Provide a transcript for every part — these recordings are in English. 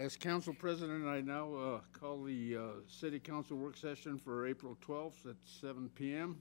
As council president, I now uh, call the uh, city council work session for April 12th at 7 PM.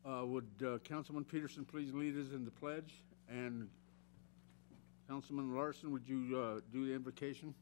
Uh, Would uh, Councilman Peterson please lead us in the pledge? And Councilman Larson, would you uh, do the invocation?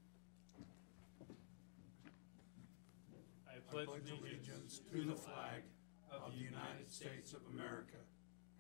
I pledge allegiance to the flag of the United States of America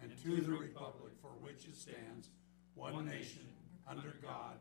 and to the republic for which it stands, one nation, under God,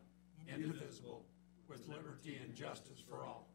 indivisible, with liberty and justice for all.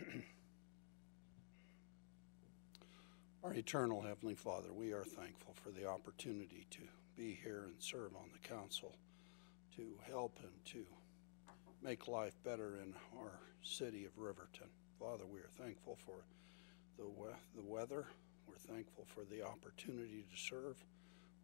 Our eternal Heavenly Father, we are thankful for the opportunity to be here and serve on the council, to help and to make life better in our city of Riverton. Father, we are thankful for the, we- the weather. We're thankful for the opportunity to serve.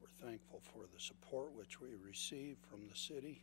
We're thankful for the support which we receive from the city.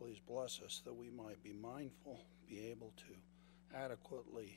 Please bless us that we might be mindful, be able to adequately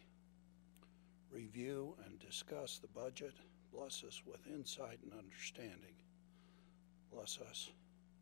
review and discuss the budget. Bless us with insight and understanding. Bless us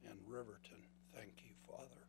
in Riverton. Thank you, Father.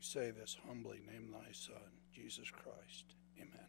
We say this humbly, name thy Son, Jesus Christ. Amen.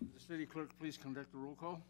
The city clerk, please conduct the roll call.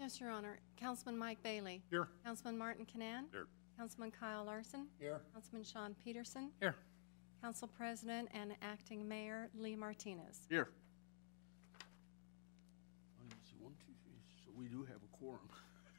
Yes, Your Honor. Councilman Mike Bailey. Here. Councilman Martin Canan. Here. Councilman Kyle Larson. Here. Councilman Sean Peterson. Here. Council President and Acting Mayor Lee Martinez. Here. One, two, one, two, three. So we do have a quorum.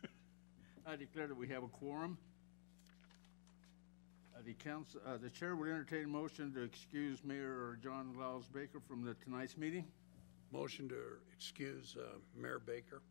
I declare that we have a quorum. Uh, The council, uh, the chair would entertain a motion to excuse Mayor John Giles Baker from the tonight's meeting. Motion to excuse uh, Mayor Baker.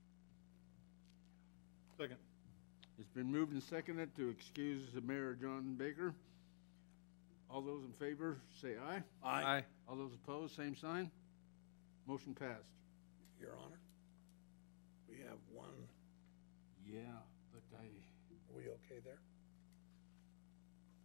Second. It's been moved and seconded to excuse the Mayor John Baker. All those in favor, say aye. Aye. All those opposed, same sign. Motion passed. Your Honor, we have one, Yeah, but I, are we okay there?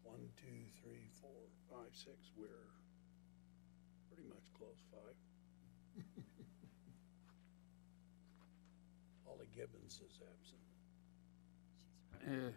One, two, three, four, five, six, we're pretty much close, five. Holly Gibbons is absent. uh, She is.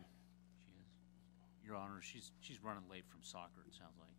Your Honor, she's, she's running late from soccer, it sounds like.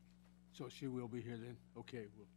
So she will be here then? Okay, well.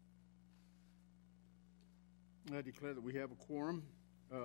I declare that we have a quorum. Uh,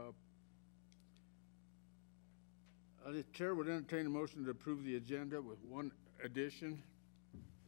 uh, The chair would entertain a motion to approve the agenda with one addition,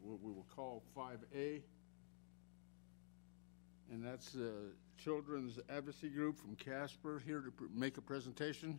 what we will call five A. And that's the Children's Advocacy Group from Casper, here to pr- make a presentation,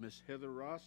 Miss Heather Ross.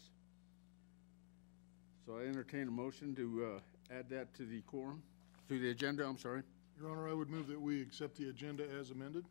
So I entertain a motion to uh, add that to the quorum, to the agenda, I'm sorry. Your Honor, I would move that we accept the agenda as amended.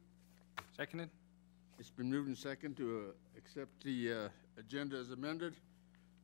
Seconded? It's been moved and second to uh, accept the uh, agenda as amended.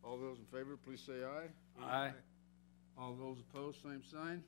All those in favor, please say aye. Aye. All those opposed, same sign.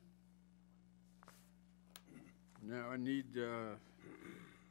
Now I need, uh,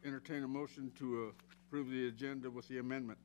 entertain a motion to uh, approve the agenda with the amendment.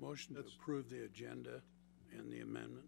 Motion to That's- approve the agenda and the amendment.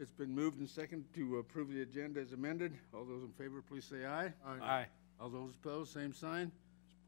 It's been moved and second to approve the agenda as amended. All those in favor, please say aye. Aye. All those opposed, same sign.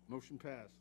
Motion passed.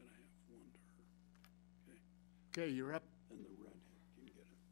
Can I have one to her? Okay, you're up. And the redhead can get it.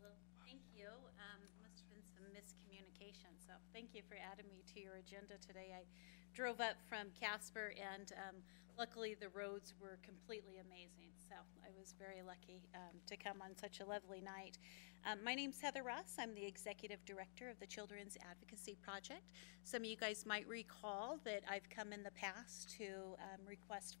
Well, thank you. Um, Must have been some miscommunication, so thank you for adding me to your agenda today. I drove up from Casper, and um, luckily, the roads were completely amazing, so I was very lucky um, to come on such a lovely night. Um, My name's Heather Ross. I'm the Executive Director of the Children's Advocacy Project. Some of you guys might recall that I've come in the past to um, request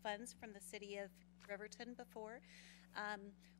funds from the city of Riverton before.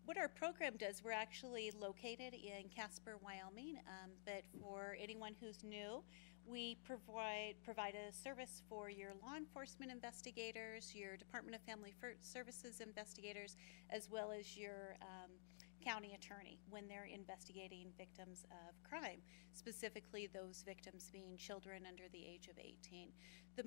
What our program does, we're actually located in Casper, Wyoming, um, but for anyone who's new, we provide provide a service for your law enforcement investigators, your Department of Family Services investigators, as well as your um, county attorney when they're investigating victims of crime, specifically those victims being children under the age of 18. The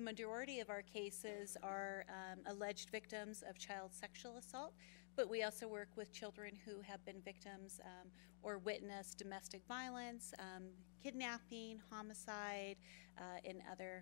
majority of our cases are um, alleged victims of child sexual assault, but we also work with children who have been victims um, or witnessed domestic violence, um, kidnapping, homicide, uh, and other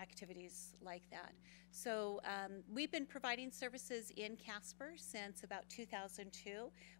activities like that. So um, we've been providing services in Casper since about 2002.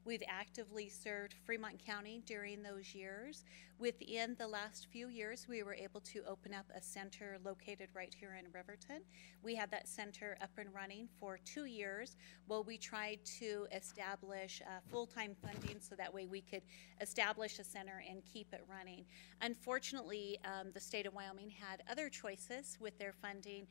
We've actively served Fremont County during those years. Within the last few years, we were able to open up a center located right here in Riverton. We had that center up and running for two years while we tried to establish uh, full-time funding so that way we could establish a center and keep it running. Unfortunately, um, the state of Wyoming had other choices with their funding,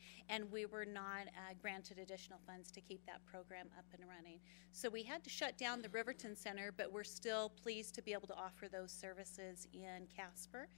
and we were not uh, granted additional funds to keep that program up and running. So we had to shut down the Riverton Center, but we're still pleased to be able to offer those services in Casper.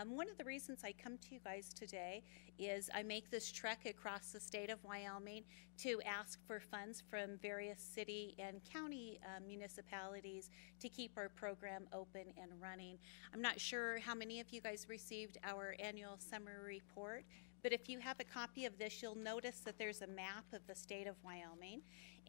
Um, one of the reasons I come to you guys today is I make this trek across the state of Wyoming to ask for funds from various city and county uh, municipalities to keep our program open and running. I'm not sure how many of you guys received our annual summary report, but if you have a copy of this, you'll notice that there's a map of the state of Wyoming.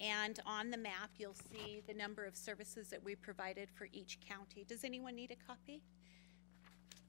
And on the map, you'll see the number of services that we provided for each county. Does anyone need a copy?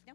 No?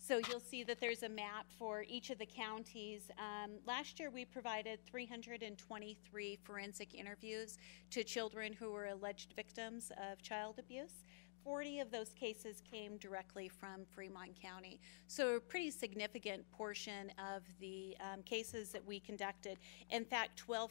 So you'll see that there's a map for each of the counties. Um, last year, we provided 323 forensic interviews to children who were alleged victims of child abuse. 40 of those cases came directly from Fremont County. So a pretty significant portion of the um, cases that we conducted, in fact, 12%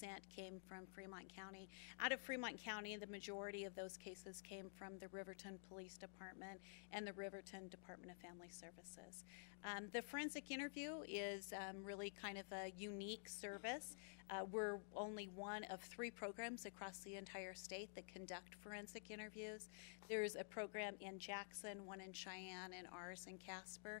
came from Fremont County. Out of Fremont County, the majority of those cases came from the Riverton Police Department and the Riverton Department of Family Services. Um, the forensic interview is um, really kind of a unique service. Uh, we're only one of three programs across the entire state that conduct forensic interviews. There's a program in Jackson, one in Cheyenne, and ours in Casper.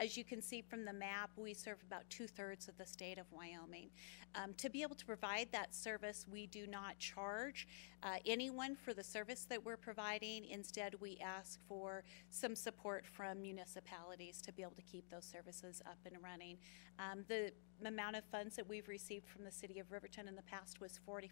As you can see from the map, we serve about two thirds of the state of Wyoming. Um, to be able to provide that service, we do not charge uh, anyone for the service that we're providing. Instead, we ask for some support from municipalities to be able to keep those services up and running. Um, the amount of funds that we've received from the city of Riverton in the past was $4,500.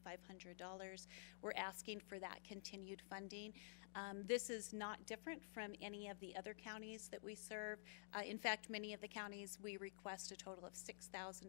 We're asking for that continued funding. Um, this is not different from any of the other counties that we serve. Uh, in fact, many of the counties we request a total of $6,000.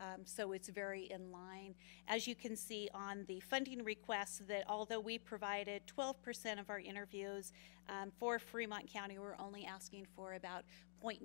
Um, so it's very in line. As you can see on the funding requests, that although we provided 12% of our interviews um, for Fremont County, we're only asking for about 0.9%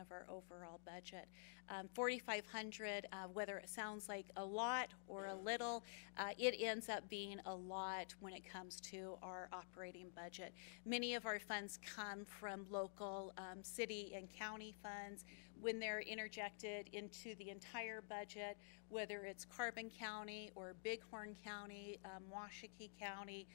of our overall budget. Um, 4,500, uh, whether it sounds like a lot or a little, uh, it ends up being a lot when it comes to our operating budget. Many of our funds come from local um, city and county funds when they're interjected into the entire budget, whether it's Carbon County or Bighorn County, um, Washakie County,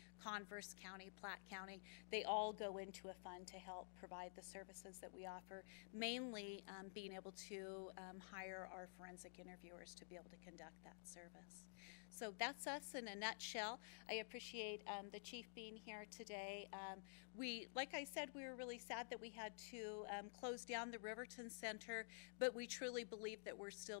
Converse County, Platte County, they all go into a fund to help provide the services that we offer, mainly um, being able to um, hire our forensic interviewers to be able to conduct that service. So that's us in a nutshell. I appreciate um, the chief being here today. Um, we, like I said, we were really sad that we had to um, close down the Riverton Center, but we truly believe that we're still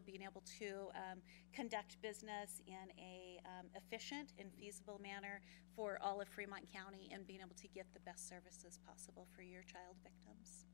being able to um, conduct business in a um, efficient and feasible manner for all of Fremont County and being able to get the best services possible for your child victims.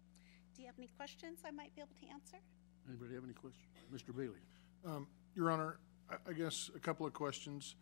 Do you have any questions I might be able to answer? Anybody have any questions? Mr. Bailey? Um, Your Honor, I- I guess a couple of questions.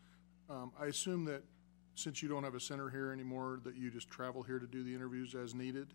Um, I assume that since you don't have a center here anymore, that you just travel here to do the interviews as needed?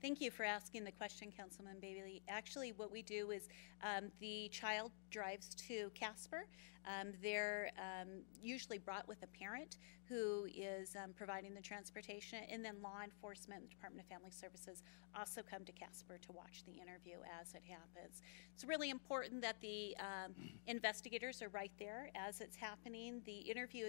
Thank you for asking the question, Councilman Bailey. Actually, what we do is um, the child drives to Casper. Um, they're um, usually brought with a parent who is um, providing the transportation, and then law enforcement, the Department of Family Services, also come to Casper to watch the interview as it happens. It's really important that the um, investigators are right there as it's happening. The interview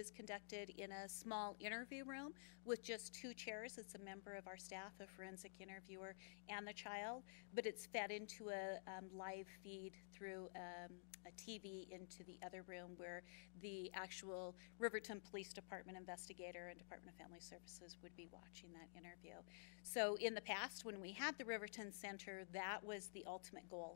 is conducted in a small interview room with just two chairs. It's a member of our staff, a forensic interviewer, and the child, but it's fed into a um, live feed through um, a TV into the other room where the actual Riverton Police Department investigator and Department of Family Services would be watching that interview. So in the past, when we had the Riverton Center, that was the ultimate goal,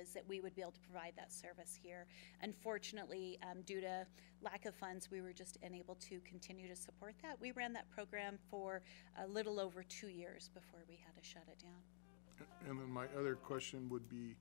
is that we would be able to provide that service here. Unfortunately, um, due to lack of funds, we were just unable to continue to support that. We ran that program for a little over two years before we had to shut it down. And then my other question would be,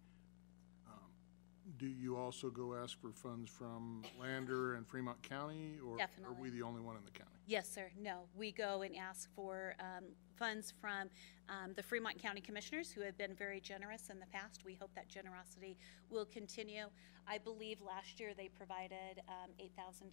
do you also go ask for funds from Lander and Fremont County? Or are we the only one in the county? Yes, sir. No, we go and ask for um, funds from um, the Fremont County Commissioners, who have been very generous in the past. We hope that generosity will continue. I believe last year they provided um, $8,000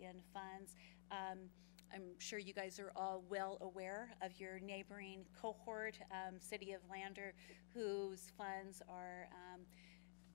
in funds. Um, I'm sure you guys are all well aware of your neighboring cohort, um, City of Lander, whose funds are um,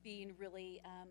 being really um,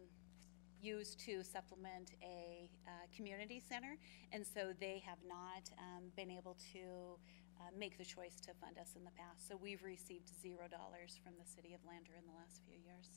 used to supplement a uh, community center, and so they have not um, been able to uh, make the choice to fund us in the past. So we've received zero dollars from the city of Lander in the last few years.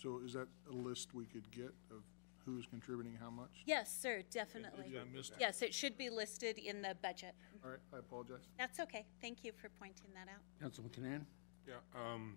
So is that a list we could get of who's contributing how much? Yes, sir, definitely. I missed that. Yes, it should be listed in the budget. All right, I apologize. That's okay. Thank you for pointing that out. Councilman Canan? Yeah, um,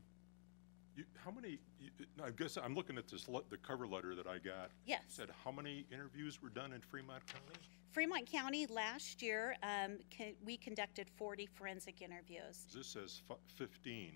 you, how many, you, I guess I'm looking at this, le- the cover letter that I got. Yes. Said how many interviews were done in Fremont County? Fremont County, last year, um, con- we conducted 40 forensic interviews. This says fi- fifteen,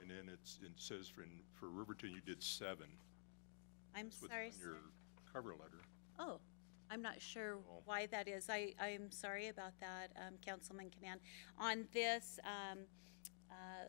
and then it's, it says for, in- for Riverton, you did seven. I'm That's what's sorry. On your cover letter. Oh, I'm not sure Oh. why that is. I, I'm sorry about that, um, Councilman Canan. On this, um, uh,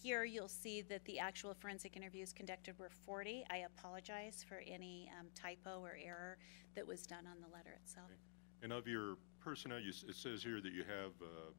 here you'll see that the actual forensic interviews conducted were 40. I apologize for any um, typo or error that was done on the letter itself. And of your personnel, you, it says here that you have, uh,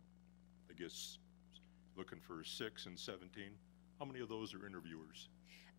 I guess, looking for six and seventeen. How many of those are interviewers?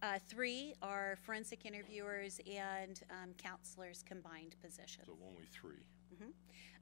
Uh, Three are forensic interviewers and um, counselors combined positions. So only three.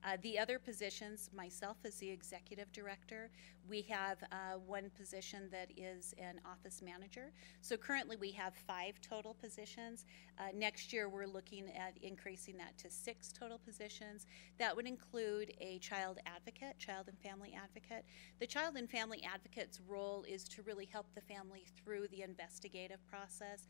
Uh, The other positions, myself as the executive director, we have uh, one position that is an office manager. So currently, we have five total positions. Uh, Next year, we're looking at increasing that to six total positions. That would include a child advocate, child and family advocate. The child and family advocate's role is to really help the family through the investigative process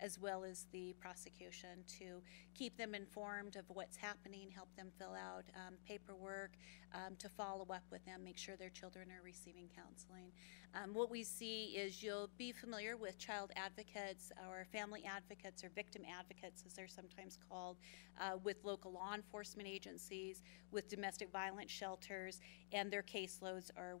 as well as the prosecution to keep them informed of what's happening, help them fill out um, paperwork, um, to follow up with them, make sure their children are receiving counseling. Um, what we see is you'll be familiar with child advocates or family advocates or victim advocates, as they're sometimes called, uh, with local law enforcement agencies, with domestic violence shelters, and their caseloads are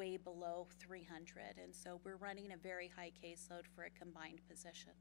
way below 300. And so we're running a very high caseload for a combined position.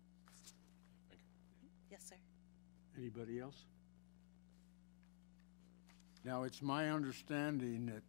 Yes, sir. Anybody else? Now, it's my understanding that,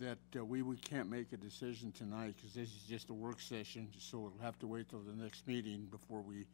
that uh, we, we can't make a decision tonight because this is just a work session, so we'll have to wait till the next meeting before we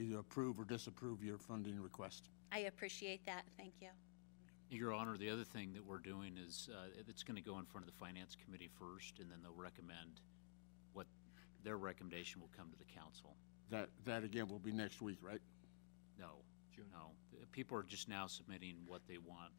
either approve or disapprove your funding request. I appreciate that. Thank you. Your Honor, the other thing that we're doing is, uh, it's gonna go in front of the Finance Committee first, and then they'll recommend what, their recommendation will come to the council. That, that again will be next week, right? No, no. People are just now submitting what they want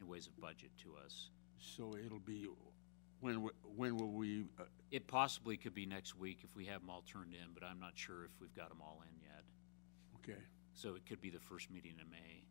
in ways of budget to us. So it'll be, when, when will we, uh, It possibly could be next week if we have them all turned in, but I'm not sure if we've got them all in yet. okay. So it could be the first meeting in May.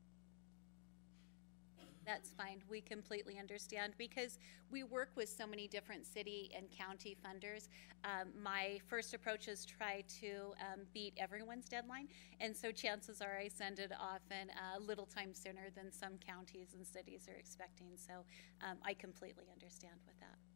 That's fine. We completely understand because we work with so many different city and county funders. Um, my first approach is try to um, beat everyone's deadline, and so chances are I send it often a little time sooner than some counties and cities are expecting. So um, I completely understand with that.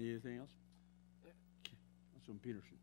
Anything else? Councilman Peterson.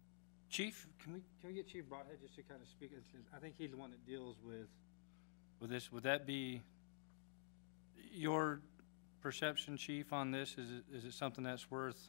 Chief, can we, can we get Chief Broadhead just to kind of speak? It's- it's- I think he's the one that deals with, with this. Would that be your perception, Chief, on this? Is it, is it something that's worth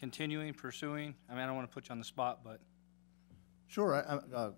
continuing, pursuing? I mean, I don't want to put you on the spot, but. Sure, I, I, uh,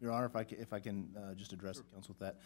Your Honor, if I can, if I can, uh, just address the council with that.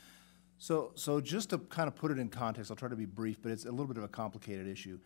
So, so just to kind of put it in context, I'll try to be brief, but it's a little bit of a complicated issue.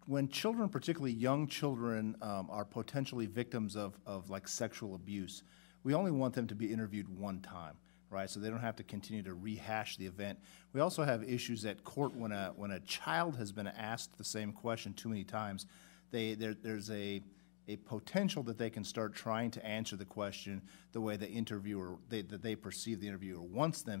When children, particularly young children, um, are potentially victims of, of like sexual abuse, we only want them to be interviewed one time, right? So they don't have to continue to rehash the event. We also have issues at court when a when a child has been asked the same question too many times. They there, there's a a potential that they can start trying to answer the question the way the interviewer they, that they perceive the interviewer wants them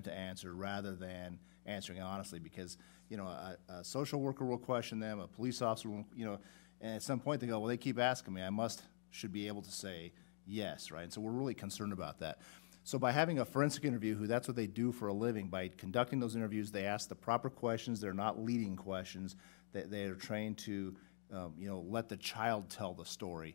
to answer rather than answering honestly because you know a, a social worker will question them a police officer will you know and at some point they go well they keep asking me. I must should be able to say yes right? And so we're really concerned about that. So by having a forensic interview who that's what they do for a living by conducting those interviews they ask the proper questions. They're not leading questions. They, they are trained to um, you know, let the child tell the story.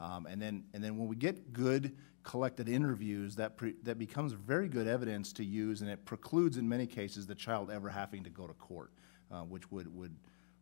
Um, and then, and then when we get good collected interviews, that that becomes very good evidence to use, and it precludes, in many cases, the child ever having to go to court, uh, which would would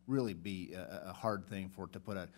really be a, a hard thing for to put a,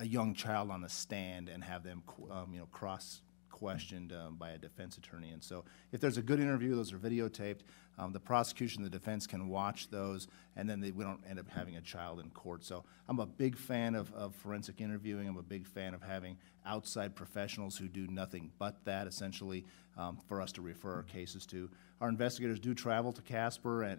a young child on the stand and have them, um, you know, cross questioned um, by a defense attorney. And so, if there's a good interview, those are videotaped. Um, the prosecution, the defense can watch those, and then they, we don't end up having a child in court. So, I'm a big fan of, of forensic interviewing. I'm a big fan of having outside professionals who do nothing but that, essentially, um, for us to refer our cases to. Our investigators do travel to Casper, and,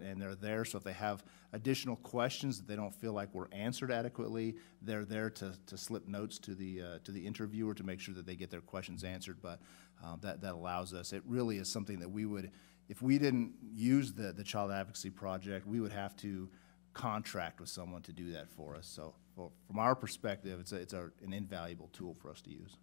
and they're there. So, if they have additional questions that they don't feel like were answered adequately, they're there to, to slip notes to the uh, to the interviewer to make sure that they get their questions answered. But um, that that allows us. It really is something that we would, if we didn't use the the Child Advocacy Project, we would have to contract with someone to do that for us. So for, from our perspective, it's a, it's a, an invaluable tool for us to use.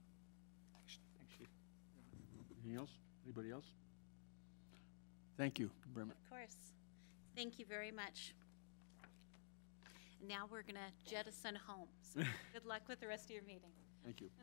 Anything else? Anybody else? Thank you, very much. Of course. Thank you very much. Now we're going to jettison home. So good luck with the rest of your meeting. Thank you.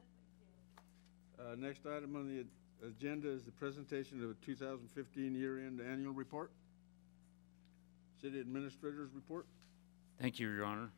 Uh, next item on the agenda is the presentation of a 2015 year-end annual report. City Administrator's Report. Thank you, Your Honor.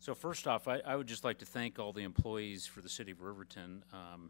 So first off, I, I would just like to thank all the employees for the city of Riverton. Um,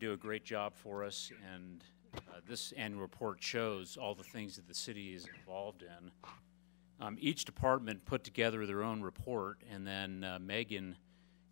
Do a great job for us, and uh, this annual report shows all the things that the city is involved in. Um, Each department put together their own report, and then uh, Megan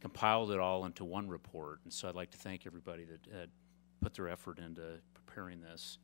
compiled it all into one report. And so I'd like to thank everybody that put their effort into preparing this.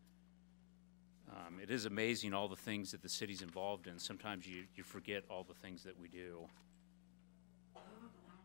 Um, it is amazing all the things that the city's involved in. Sometimes you, you forget all the things that we do.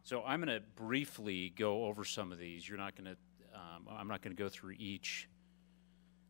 So I'm going to briefly go over some of these. You're not going to, um, I'm not going to go through each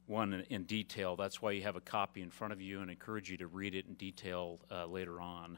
one in, in detail. That's why you have a copy in front of you and encourage you to read it in detail uh, later on.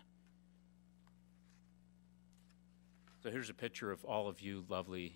So here's a picture of all of you lovely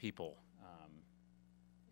people. Um,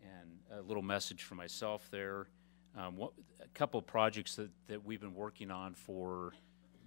and a little message for myself there. Um, what, a couple of projects that, that we've been working on for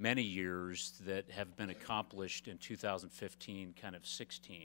many years that have been accomplished in 2015, kind of 16.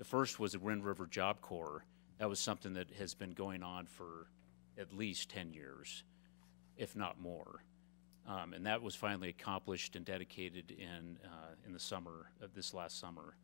The first was the Wind River Job Corps. That was something that has been going on for at least 10 years, if not more. Um, and that was finally accomplished and dedicated in, uh, in the summer of this last summer.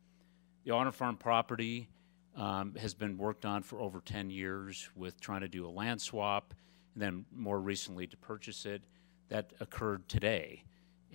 The Honor Farm property um, has been worked on for over 10 years with trying to do a land swap, and then more recently to purchase it. That occurred today.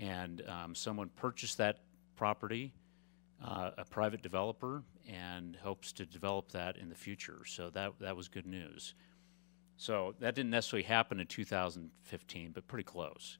And um, someone purchased that property, uh, a private developer, and hopes to develop that in the future. So that, that was good news. So that didn't necessarily happen in 2015, but pretty close.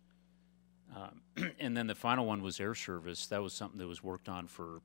Um, and then the final one was air service. That was something that was worked on for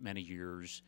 many years,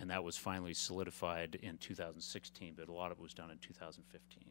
and that was finally solidified in 2016, but a lot of it was done in 2015.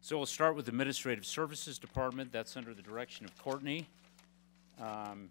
So we'll start with the Administrative Services Department. That's under the direction of Courtney. Um,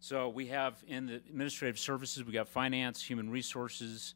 So we have in the Administrative Services, we got Finance, Human Resources,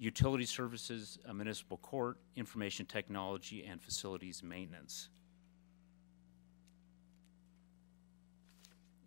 Utility Services, a Municipal Court, Information Technology, and Facilities Maintenance.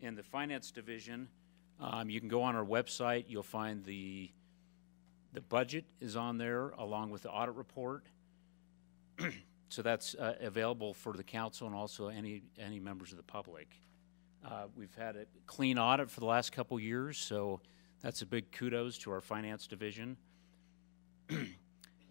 In the Finance Division, um, you can go on our website, you'll find the, the budget is on there along with the audit report. So that's uh, available for the council and also any, any members of the public. Uh, We've had a clean audit for the last couple years, so that's a big kudos to our finance division.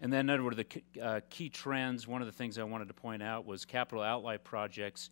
And then under the uh, key trends, one of the things I wanted to point out was capital outlay projects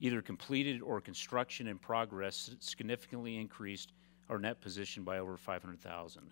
either completed or construction in progress significantly increased our net position by over 500,000.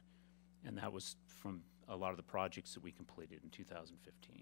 And that was from a lot of the projects that we completed in 2015.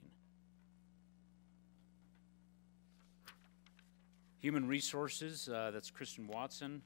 Human Resources, uh, that's Kristen Watson.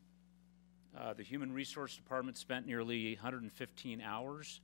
Uh, the Human Resource Department spent nearly 115 hours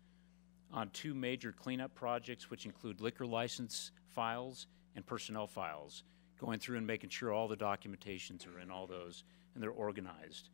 on two major cleanup projects, which include liquor license files and personnel files, going through and making sure all the documentations are in all those and they're organized.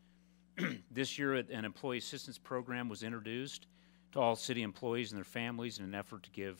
this year, an employee assistance program was introduced to all city employees and their families in an effort to give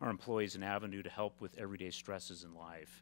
our employees an avenue to help with everyday stresses in life.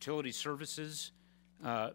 Utility services, uh,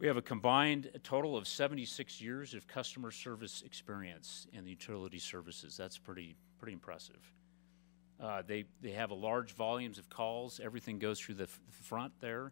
we have a combined total of 76 years of customer service experience in the utility services. That's pretty pretty impressive. Uh, they they have a large volumes of calls. Everything goes through the, front there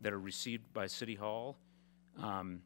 that are received by City Hall. Um,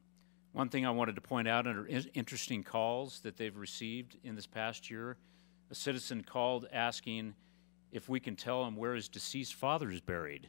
one thing I wanted to point out under in- interesting calls that they've received in this past year, a citizen called asking if we can tell him where his deceased father is buried.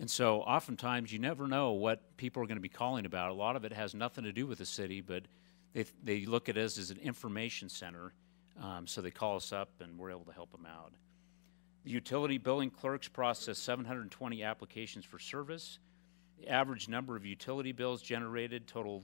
And so oftentimes you never know what people are going to be calling about. A lot of it has nothing to do with the city, but they, they look at us as an information center. Um, so they call us up and we're able to help them out. The utility billing clerks process 720 applications for service. The average number of utility bills generated totaled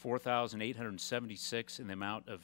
4,876 in the amount of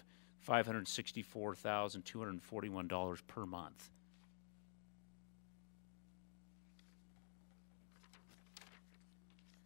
$564,241 per month.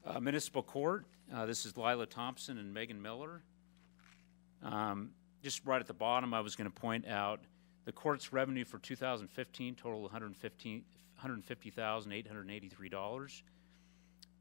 Uh, Municipal Court, uh, this is Lila Thompson and Megan Miller. Um, just right at the bottom, I was going to point out the court's revenue for 2015 totaled 115 $150,883.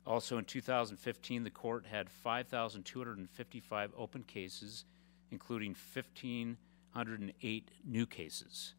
Also in 2015, the court had 5,255 open cases, including 1,508 new cases.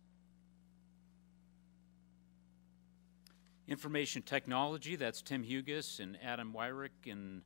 Information technology, that's Tim Hugis and Adam Wyrick and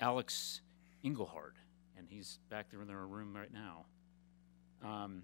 Alex Engelhard, and he's back there in their room right now. Um,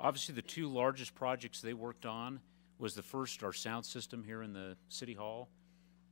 obviously, the two largest projects they worked on was the first, our sound system here in the City Hall,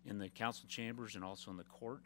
in the council chambers, and also in the court.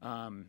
um,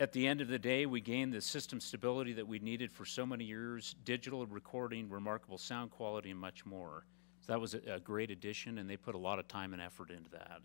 at the end of the day, we gained the system stability that we needed for so many years digital recording, remarkable sound quality, and much more. So that was a, a great addition, and they put a lot of time and effort into that.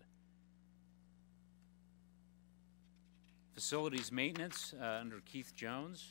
Facilities maintenance uh, under Keith Jones.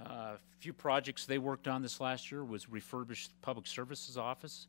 A uh, few projects they worked on this last year was refurbished public services office.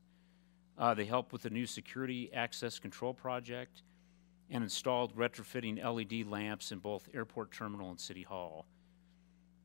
Uh, they helped with the new security access control project and installed retrofitting LED lamps in both airport terminal and city hall.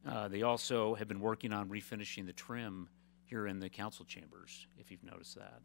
Uh, they also have been working on refinishing the trim here in the council chambers, if you've noticed that.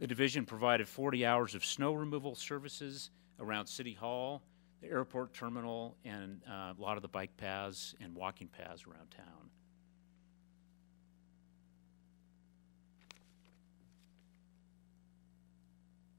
The division provided 40 hours of snow removal services around City Hall, the airport terminal, and uh, a lot of the bike paths and walking paths around town.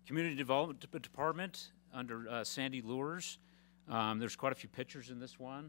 Community Development Dep- Department under uh, Sandy Lures. Um, there's quite a few pictures in this one.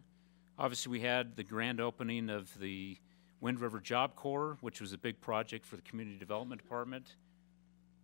Obviously, we had the grand opening of the Wind River Job Corps, which was a big project for the Community Development Department.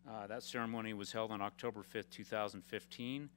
Uh, that ceremony was held on October 5th, 2015.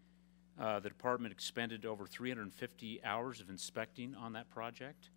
Uh, the department expended over 350 hours of inspecting on that project.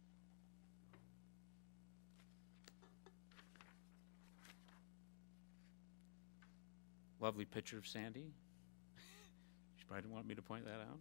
Lovely picture of Sandy. she probably didn't want me to point that out.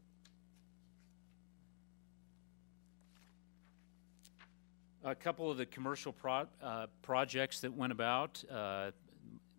A couple of the commercial pro- uh, projects that went about. Uh,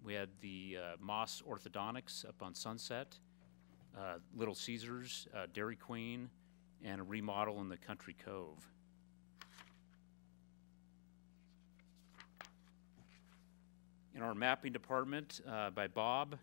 we had the uh, Moss Orthodontics up on Sunset, uh, Little Caesars, uh, Dairy Queen, and a remodel in the Country Cove. In our mapping department uh, by Bob,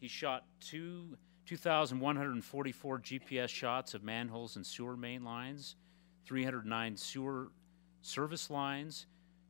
he shot two 2,144 GPS shots of manholes and sewer main lines, 309 sewer service lines,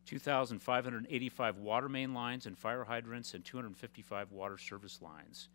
2,585 water main lines and fire hydrants, and 255 water service lines.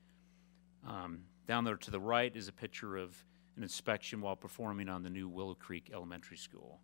Um, Down there to the right is a picture of an inspection while performing on the new Willow Creek Elementary School.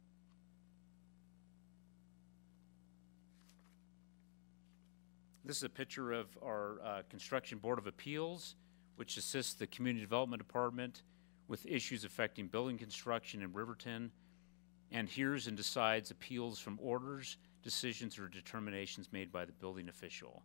This is a picture of our uh, Construction Board of Appeals, which assists the Community Development Department with issues affecting building construction in Riverton, and hears and decides appeals from orders, decisions, or determinations made by the building official.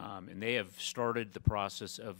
Um, And they have started the process of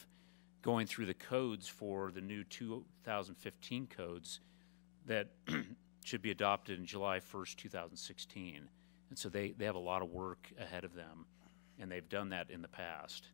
going through the codes for the new 2015 codes that should be adopted in July 1st, 2016. And so they, they have a lot of work ahead of them, and they've done that in the past.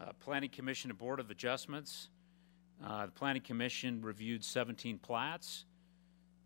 Uh, Planning Commission and Board of Adjustments. Uh, The Planning Commission reviewed 17 plats.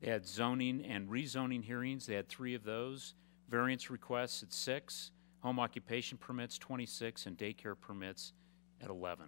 They had zoning and rezoning hearings, they had three of those. Variance requests at six, home occupation permits 26, and daycare permits at 11.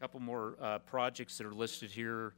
Couple more uh, projects that are listed here.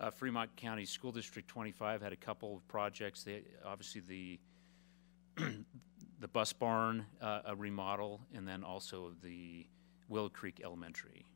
Uh, Fremont County School District 25 had a couple of projects. They, obviously, the the bus barn uh, a remodel, and then also the Willow Creek Elementary.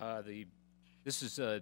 Uh, the, this is uh,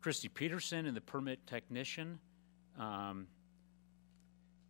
Christy Peterson and the permit technician. Um,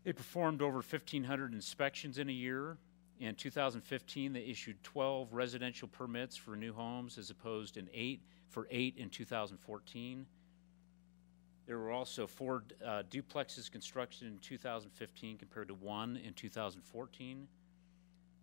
They performed over 1,500 inspections in a year. In 2015, they issued 12 residential permits for new homes as opposed in eight, for eight in 2014. There were also four uh, duplexes constructed in 2015 compared to one in 2014.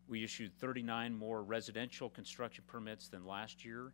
We issued 39 more residential construction permits than last year,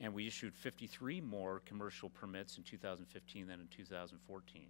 and we issued 53 more commercial permits in 2015 than in 2014.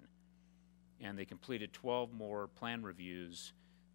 And they completed 12 more plan reviews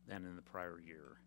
than in the prior year.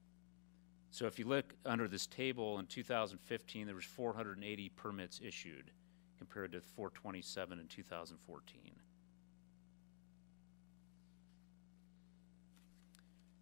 So if you look under this table, in 2015, there was 480 permits issued compared to 427 in 2014.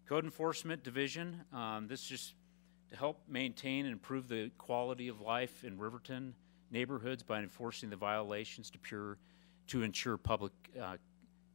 Code Enforcement Division, um, this is just to help maintain and improve the quality of life in Riverton neighborhoods by enforcing the violations to pure, to ensure public uh,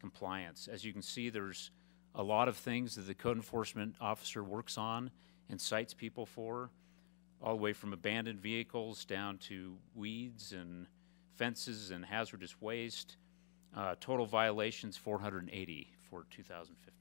compliance. As you can see, there's a lot of things that the code enforcement officer works on and cites people for, all the way from abandoned vehicles down to weeds and fences and hazardous waste. Uh, total violations 480 for 2015.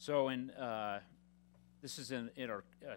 So in, uh, this is in, in our, uh,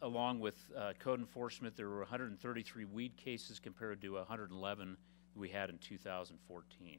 along with uh, code enforcement, there were 133 weed cases compared to 111 we had in 2014.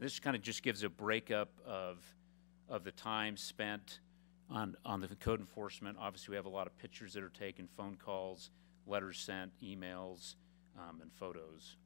This kind of just gives a breakup of, of the time spent on, on the code enforcement. Obviously, we have a lot of pictures that are taken, phone calls, letters sent, emails, um, and photos.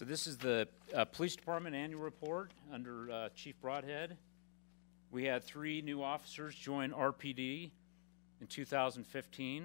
So this is the uh, Police Department Annual Report under uh, Chief Broadhead. We had three new officers join RPD in 2015,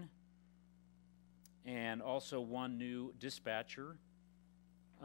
and also one new dispatcher.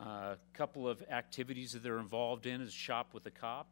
A couple of activities that they're involved in is Shop with a Cop,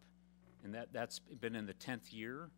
and that, that's been in the 10th year.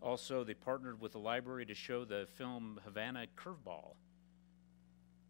Also, they partnered with the library to show the film Havana Curveball.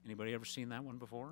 Anybody ever seen that one before?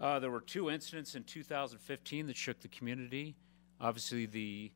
Uh, there were two incidents in 2015 that shook the community. Obviously, the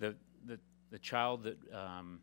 the the, the child that um,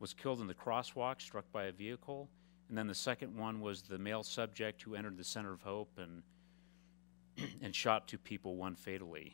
was killed in the crosswalk, struck by a vehicle, and then the second one was the male subject who entered the Center of Hope and and shot two people, one fatally.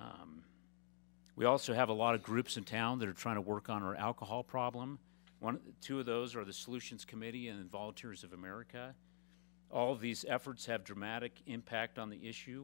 Um, we also have a lot of groups in town that are trying to work on our alcohol problem. One, two of those are the Solutions Committee and Volunteers of America. All of these efforts have dramatic impact on the issue.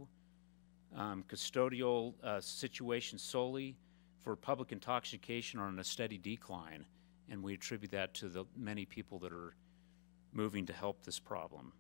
Um, custodial uh, situations solely for public intoxication are on a steady decline, and we attribute that to the many people that are moving to help this problem.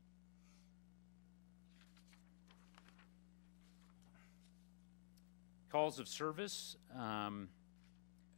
Calls of service, um,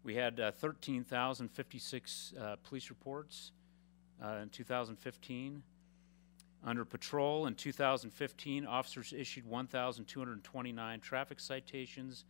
we had uh, 13,056 uh, police reports uh, in 2015. Under patrol in 2015, officers issued 1,229 traffic citations,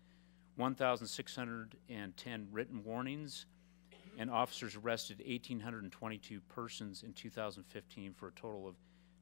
1,610 written warnings, and officers arrested 1,822 persons in 2015 for a total of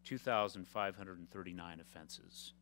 2,539 offenses.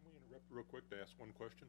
Can we interrupt real quick to ask one question?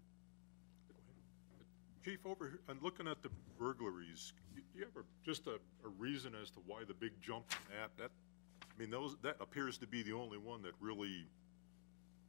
Chief, over and looking at the burglaries, do you have a, just a, a reason as to why the big jump in that? That, I mean, those, that appears to be the only one that really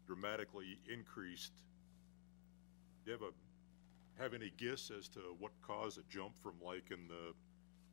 dramatically increased. Do you have a, have any guess as to what caused a jump from like in the,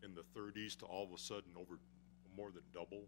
in the thirties to all of a sudden over more than double?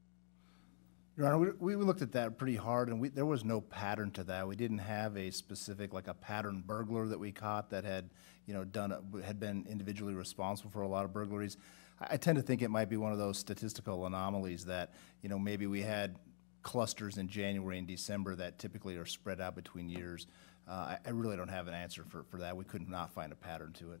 Your Honor, we, we looked at that pretty hard, and we, there was no pattern to that. We didn't have a specific, like a pattern burglar that we caught that had, you know, done, had been individually responsible for a lot of burglaries. I, I tend to think it might be one of those statistical anomalies that, you know, maybe we had clusters in January and December that typically are spread out between years. Uh, I, I really don't have an answer for, for that. We could not find a pattern to it.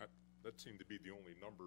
That, that seemed to be the only number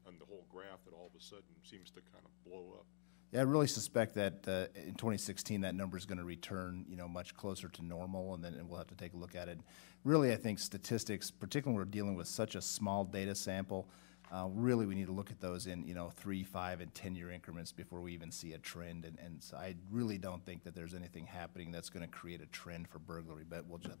on the whole graph that all of a sudden seems to kind of blow up. Yeah, I really suspect that uh, in 2016, that number is going to return, you know, much closer to normal, and then we'll have to take a look at it. Really, I think statistics, particularly when we're dealing with such a small data sample, uh, really we need to look at those in, you know, three, five, and 10-year increments before we even see a trend. And, and so I really don't think that there's anything happening that's going to create a trend for burglary, but we'll just have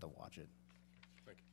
to watch it. Thank you.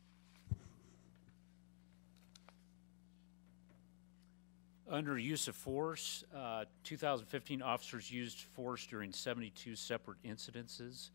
Under use of force, uh, 2015 officers used force during 72 separate incidences.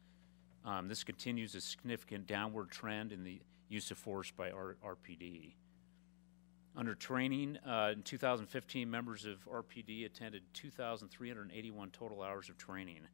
Um, This continues a significant downward trend in the use of force by R- RPD. Under training, uh, in 2015, members of RPD attended 2,381 total hours of training.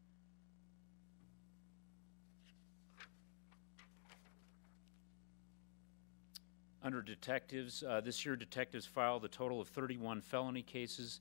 Under detectives, uh, this year detectives filed a total of 31 felony cases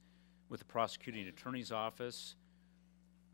with the prosecuting attorney's office.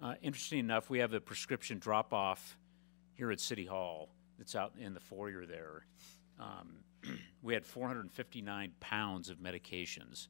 Uh, Interesting enough, we have a prescription drop-off here at City Hall that's out in the foyer there. Um, We had 459 pounds of medications.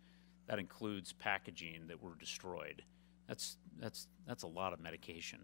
That includes packaging that were destroyed. That's, that's, that's a lot of medication.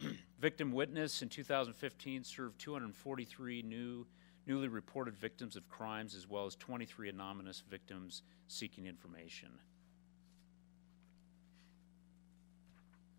Victim witness in 2015 served 243 new, newly reported victims of crimes as well as 23 anonymous victims seeking information.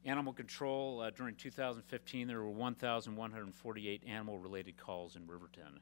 Animal control, uh, during 2015, there were 1,148 animal-related calls in Riverton.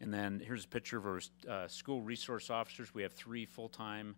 And then here's a picture of our uh, school resource officers. We have three full-time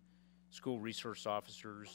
school resource officers,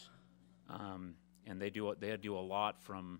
um, and they do they do a lot from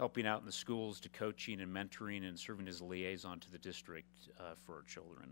helping out in the schools to coaching and mentoring and serving as a liaison to the district uh, for our children.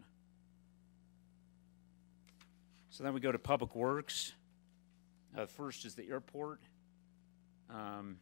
So then we go to Public Works. Uh, first is the airport. Um,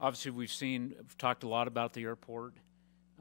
obviously, we've seen, we've talked a lot about the airport.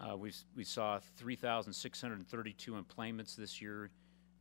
Uh, we, we saw 3,632 enplanements this year,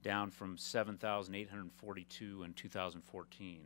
down from 7,842 in 2014.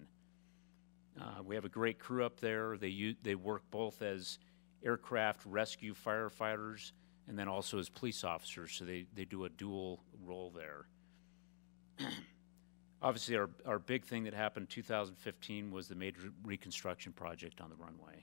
Uh, we have a great crew up there. They, u- they work both as aircraft rescue firefighters and then also as police officers, so they, they do a dual role there. Obviously, our, our big thing that happened in 2015 was the major reconstruction project on the runway.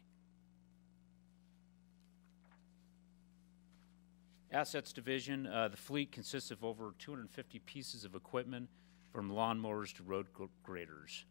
Assets Division, uh, the fleet consists of over 250 pieces of equipment from lawnmowers to road gr- graders.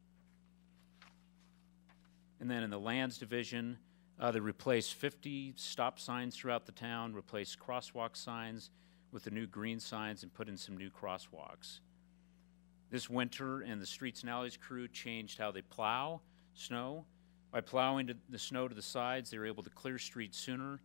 And then in the Lands Division, uh, they replaced 50 stop signs throughout the town, replaced crosswalk signs with the new green signs, and put in some new crosswalks. This winter, and the Streets and Alleys crew changed how they plow snow. By plowing the snow to the sides, they were able to clear streets sooner.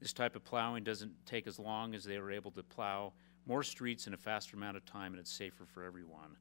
This type of plowing doesn't take as long as they were able to plow more streets in a faster amount of time, and it's safer for everyone.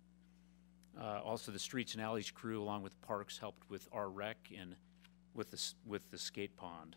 Uh, also, the Streets and Alleys crew, along with Parks, helped with our rec and with the, with the skate pond.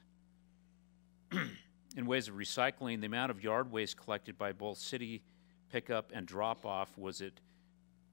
In ways of recycling, the amount of yard waste collected by both city pickup and drop-off was at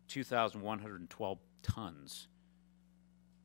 2,112 tons.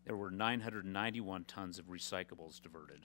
there were 991 tons of recyclables diverted.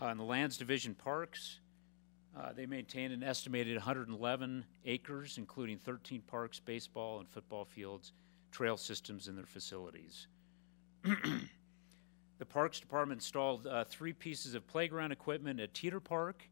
Uh, in the Lands Division Parks, uh, they maintain an estimated 111 acres, including 13 parks, baseball and football fields, trail systems in their facilities. the Parks Department installed uh, three pieces of playground equipment at Teeter Park,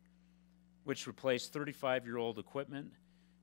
which replaced 35 year old equipment.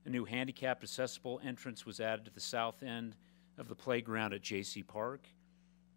A new handicapped accessible entrance was added to the south end of the playground at J.C. Park,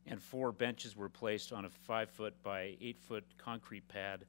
and four benches were placed on a five foot by eight foot concrete pad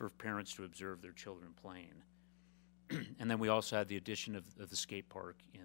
for parents to observe their children playing. and then we also had the addition of, of the skate park in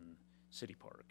City Park.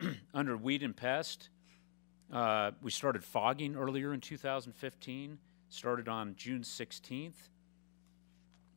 Under weed and pest, uh, we started fogging earlier in 2015, started on June 16th.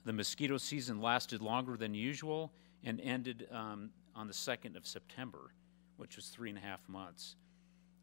The mosquito season lasted longer than usual and ended um, on the 2nd of September, which was three and a half months.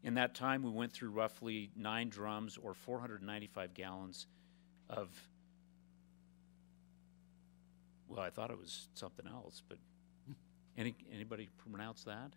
In that time, we went through roughly nine drums or 495 gallons of, well, I thought it was something else, but any, anybody pronounce that?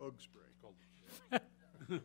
Bug spray.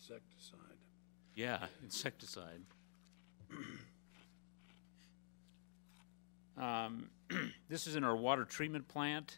Insecticide. Yeah, insecticide. Um, This is in our water treatment plant.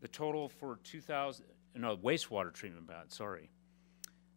The total for 2000, no, wastewater treatment plant, sorry.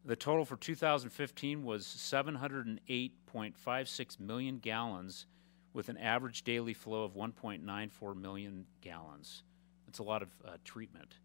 The total for 2015 was 708.56 million gallons with an average daily flow of 1.94 million gallons. That's a lot of uh, treatment.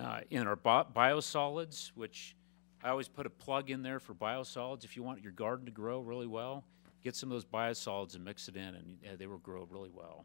Uh, in our bi- biosolids, which I always put a plug in there for biosolids. If you want your garden to grow really well, get some of those biosolids and mix it in, and uh, they will grow really well.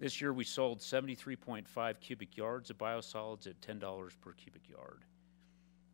This year we sold 73.5 cubic yards of biosolids at $10 per cubic yard.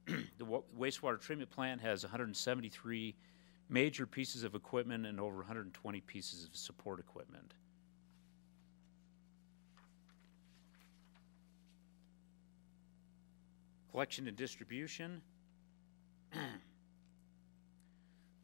The wa- wastewater treatment plant has 173 major pieces of equipment and over 120 pieces of support equipment. Collection and distribution.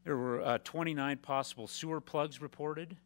there were uh, 29 possible sewer plugs reported.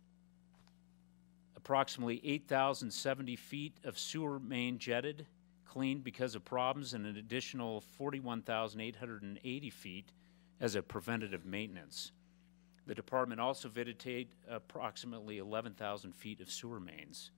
Approximately 8,070 feet of sewer main jetted, cleaned because of problems, and an additional 41,880 feet as a preventative maintenance. The department also videtate approximately 11,000 feet of sewer mains.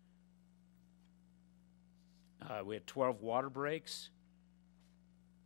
Uh, we had 12 water breaks.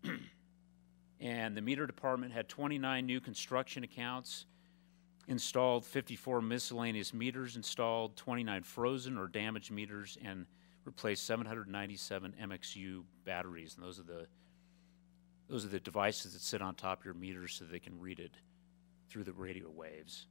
and the meter department had 29 new construction accounts installed, 54 miscellaneous meters installed, 29 frozen or damaged meters, and replaced 797 MXU batteries. And those are the those are the devices that sit on top of your meter so they can read it through the radio waves.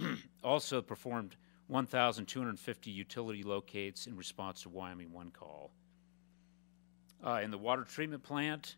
also performed 1,250 utility locates in response to Wyoming One call. Uh, in the water treatment plant,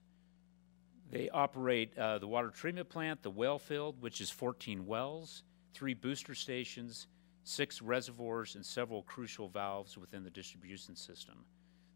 they operate uh, the water treatment plant, the well field, which is 14 wells, three booster stations, six reservoirs, and several crucial valves within the distribution system.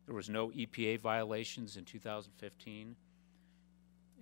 There was no EPA violations in 2015,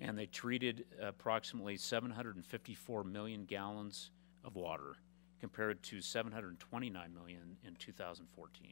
and they treated approximately 754 million gallons of water, compared to 729 million in 2014.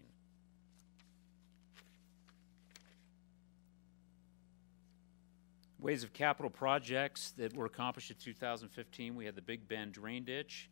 Ways of capital projects that were accomplished in 2015, we had the Big Bend Drain Ditch,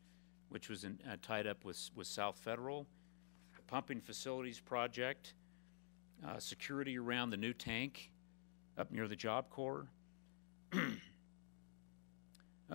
which was in, uh, tied up with, with South Federal, pumping facilities project, uh, security around the new tank up near the Job Corps. uh,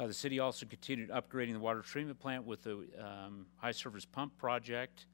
the city also continued upgrading the water treatment plant with the um, high service pump project.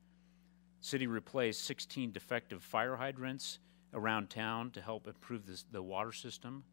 City replaced 16 defective fire hydrants around town to help improve this, the water system.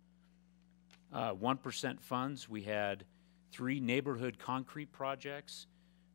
Uh, 1% funds, we had three neighborhood concrete projects,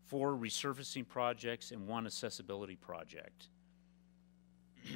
four resurfacing projects, and one accessibility project.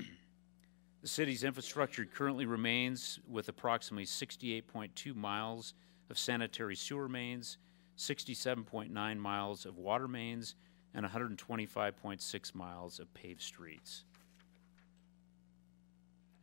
the city's infrastructure currently remains with approximately 68.2 miles of sanitary sewer mains, 67.9 miles of water mains, and 125.6 miles of paved streets.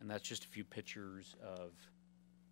And that's just a few pictures of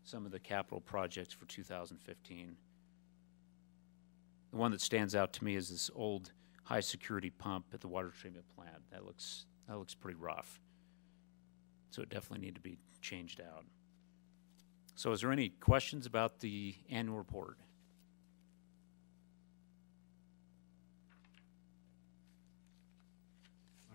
some of the capital projects for 2015. The one that stands out to me is this old high-security pump at the water treatment plant. That looks, that looks pretty rough. So it definitely need to be changed out. So is there any questions about the annual report?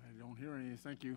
I don't hear any, thank you.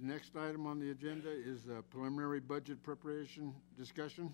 Next item on the agenda is uh, preliminary budget preparation discussion.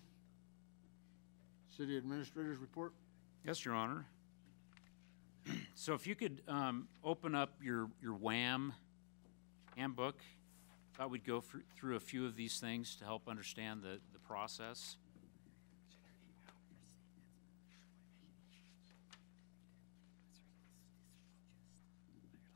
City Administrator's report. Yes, Your Honor. So if you could um, open up your, your WAM handbook, I thought we'd go through, a few of these things to help understand the, the process.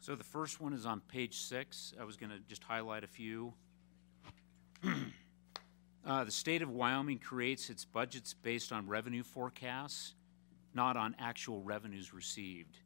So the first one is on page six. I was going to just highlight a few. Uh, the state of Wyoming creates its budgets based on revenue forecasts, not on actual revenues received.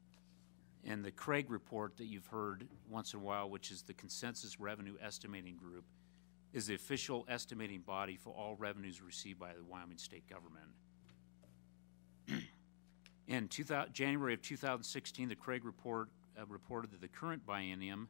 And the CREG report that you've heard once in a while, which is the Consensus Revenue Estimating Group, is the official estimating body for all revenues received by the Wyoming state government. In 2000, January of 2016, the CREG report uh, reported that the current biennium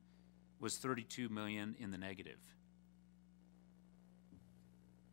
was 32 million in the negative.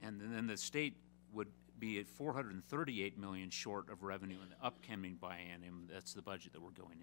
And then the state would be at 438 million short of revenue in the upcoming biennium. That's the budget that we're going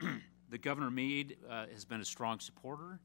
into. the Governor Mead uh, has been a strong supporter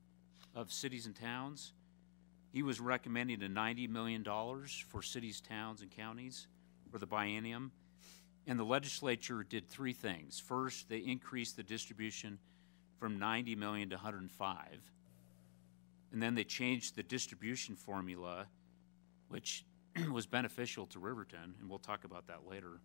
of cities and towns. He was recommending a $90 million for cities, towns, and counties for the biennium. And the legislature did three things. First, they increased the distribution from 90 million to 105. And then they changed the distribution formula, which was beneficial to Riverton, and we'll talk about that later.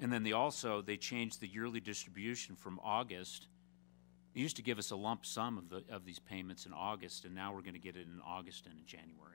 And then they also, they changed the yearly distribution from August. They used to give us a lump sum of the, of these payments in August, and now we're gonna get it in August and in January.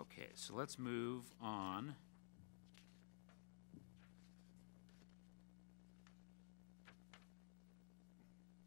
Okay, so let's move on.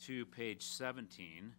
To page seventeen.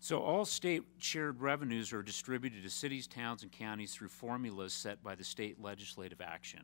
So all state shared revenues are distributed to cities, towns, and counties through formulas set by the state legislative action.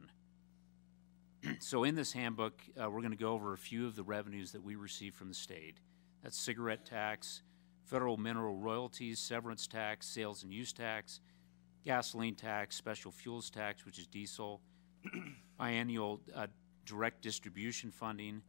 So in this handbook, uh, we're gonna go over a few of the revenues that we receive from the state. That's cigarette tax, federal mineral royalties, severance tax, sales and use tax, gasoline tax, special fuels tax, which is diesel, biennial uh, direct distribution funding,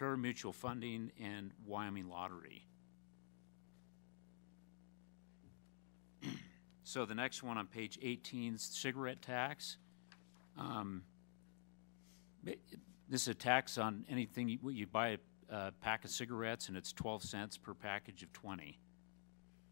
parimutuel funding, and Wyoming lottery. So the next one on page 18 is cigarette tax. Um, This is a tax on anything, you- you buy a uh, pack of cigarettes, and it's 12 cents per package of 20,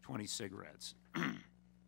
20 cigarettes.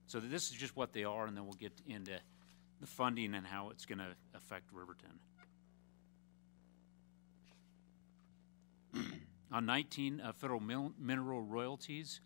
So this is just what they are, and then we'll get into the funding and how it's going to affect Riverton. On 19, uh, federal mil- mineral royalties,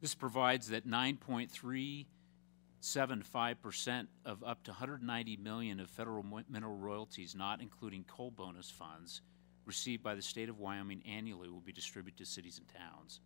this provides that 9.375% of up to 190 million of federal mineral royalties, not including coal bonus funds, received by the state of Wyoming annually will be distributed to cities and towns.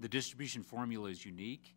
The distribution formula is unique.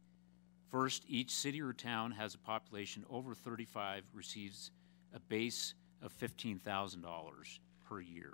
First, each city or town has a population over 35 receives a base of $15,000 per year.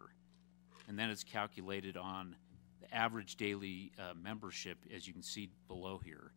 And then it's calculated on the average daily uh, membership, as you can see below here.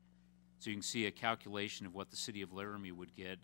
So you can see a calculation of what the city of Laramie would get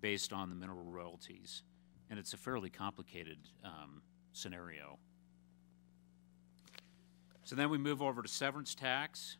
based on the mineral royalties. And it's a fairly complicated um, scenario. So then we move over to severance tax.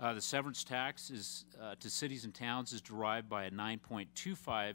Uh, the severance tax is, uh, to cities and towns is derived by a 9.25%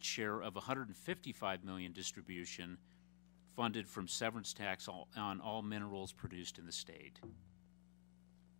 share of 155 million distribution funded from severance tax all, on all minerals produced in the state.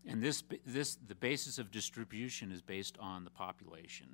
And this, this, the basis of distribution is based on the population.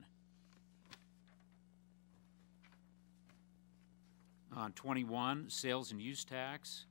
On 21, sales and use tax.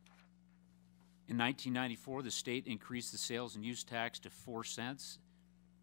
In 1994, the state increased the sales and use tax to 4 cents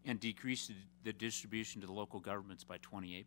and decreased the- distribution to the local governments by 28%.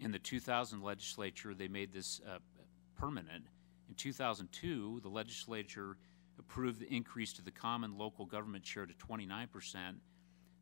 In the 2000 legislature, they made this uh, permanent. In 2002, the legislature approved the increase to the common local government share to twenty-nine percent.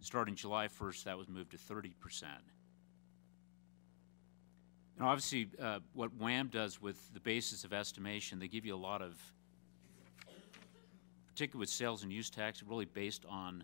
Starting July first, that was moved to thirty percent. And obviously, uh, what WAM does with the basis of estimation, they give you a lot of, particularly with sales and use tax, really based on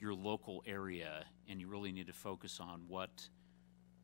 your local area, and you really need to focus on what,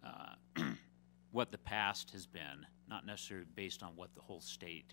uh, what the past has been, not necessarily based on what the whole state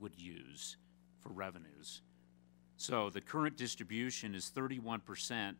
would use for revenues. So the current distribution is thirty-one percent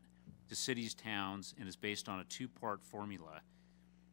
to cities, towns, and is based on a two-part formula.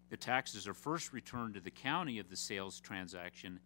The taxes are first returned to the county of the sales transaction,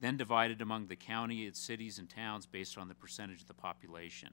then divided among the county, its cities, and towns based on the percentage of the population.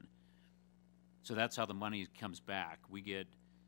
So that's how the money comes back. We get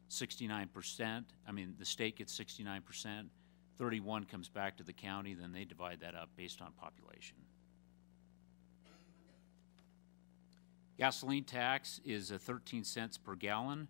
sixty-nine percent, I mean, the state gets sixty-nine percent, thirty-one comes back to the county, then they divide that up based on population. Gasoline tax is a thirteen cents per gallon.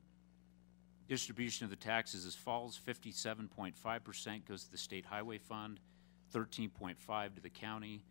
Distribution of the tax is as follows, fifty-seven point five percent goes to the state highway fund, thirteen point five to the county,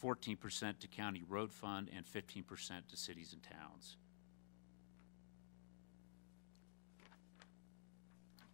fourteen percent to county road fund, and fifteen percent to cities and towns.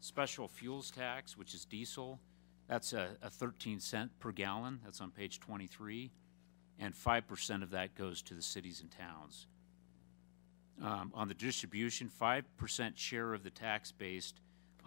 Special fuels tax, which is diesel, that's a, a thirteen cent per gallon, that's on page twenty-three, and five percent of that goes to the cities and towns. Um, on the distribution, five percent share of the tax based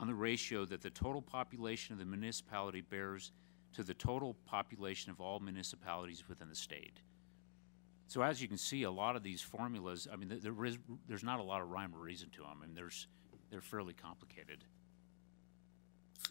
on the ratio that the total population of the municipality bears to the total population of all municipalities within the state. So as you can see, a lot of these formulas, I mean, th- there is, there's not a lot of rhyme or reason to them, I and there's, they're fairly complicated.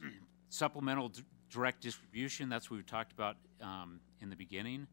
Supplemental direct distribution, that's what we talked about um, in the beginning.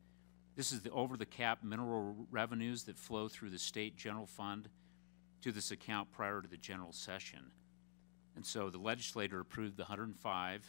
This is the over-the-cap mineral revenues that flow through the state general fund to this account prior to the general session. And so the legislator approved the 105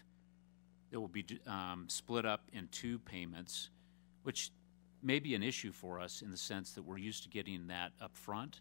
that will be um, split up in two payments, which may be an issue for us in the sense that we're used to getting that up front,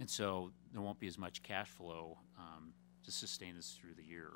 and so there won't be as much cash flow um, to sustain us through the year.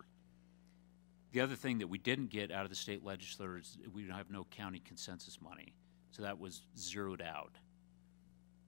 The other thing that we didn't get out of the state legislature is we have no county consensus money, so that was zeroed out.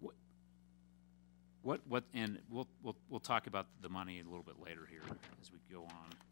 What, what, what, and we'll, we'll, we'll talk about the money a little bit later here as we go on.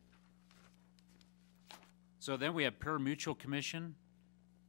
So then we have parimutuel commission.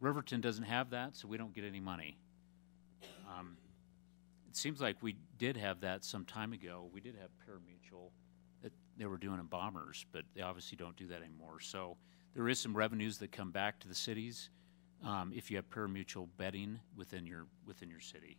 Riverton doesn't have that, so we don't get any money. Um, It seems like we did have that some time ago. We did have parimutuel that they were doing in bombers, but they obviously don't do that anymore. So there is some revenues that come back to the cities um, if you have parimutuel betting within your, within your city.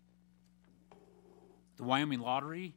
The Wyoming Lottery,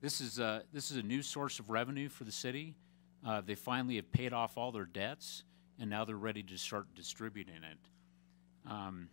this is a, this is a new source of revenue for the city. Uh, They finally have paid off all their debts, and now they're ready to start distributing it. Um,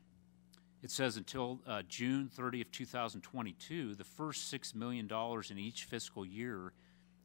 It says until uh, June 30th, 2022, the first $6 million in each fiscal year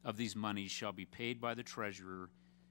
of these monies shall be paid by the treasurer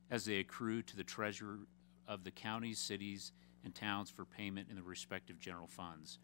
as they accrue to the treasurer of the counties, cities, and towns for payment in the respective general funds.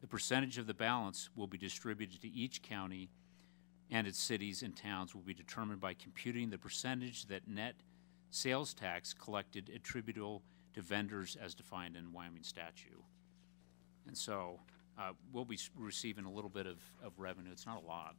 The percentage of the balance will be distributed to each county and its cities and towns will be determined by computing the percentage that net sales tax collected attributable to vendors as defined in Wyoming statute. And so, uh, we'll be receiving a little bit of, of revenue. It's not a lot.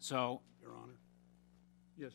So, Your Honor. Yes.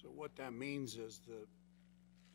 So what that means is that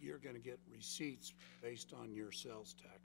you're gonna get receipts based on your sales tax.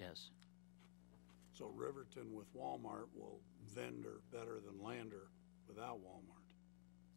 yes, So Riverton with Walmart will vendor better than Lander without Walmart.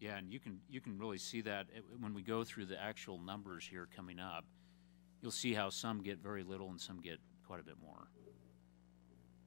Yeah, and you can you can really see that eh, when we go through the actual numbers here coming up. You'll see how some get very little and some get quite a bit more.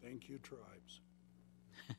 Thank you, tribes.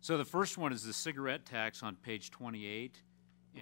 so the first one is the cigarette tax on page 28,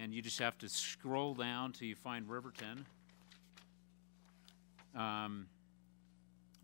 and you just have to scroll down till you find Riverton. Um,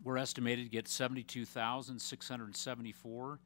we're estimated to get 72,674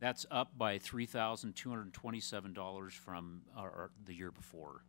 that's up by $3,227 from the year before.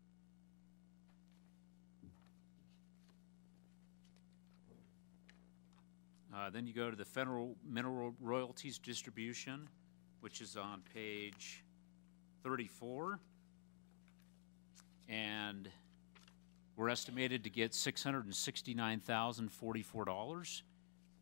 Uh, then you go to the federal mineral royalties distribution, which is on page 34. And we're estimated to get $669,044.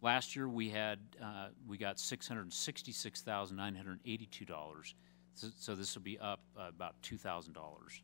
Last year, we had, uh, we got six hundred sixty-six thousand nine hundred eighty-two dollars. So, so this will be up uh, about two thousand dollars.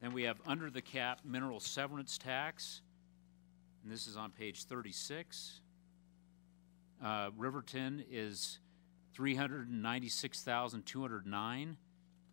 Then we have under the cap mineral severance tax, and this is on page thirty-six. Uh, Riverton is three hundred and ninety-six thousand two hundred nine,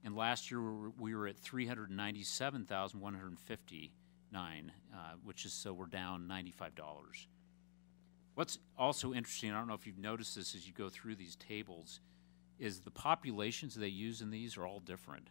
and last year we were, at three hundred ninety-seven thousand one hundred and fifty-nine, uh, which is, so we're down ninety-five dollars. What's also interesting, I don't know if you've noticed this as you go through these tables, is the populations they use in these are all different.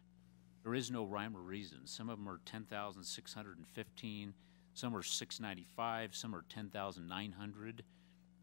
There is no rhyme or reason. Some of them are ten thousand six hundred and fifteen, some are six ninety-five, some are ten thousand nine hundred.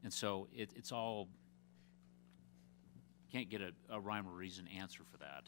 And so it, it's all, can't get a, a rhyme or reason answer for that.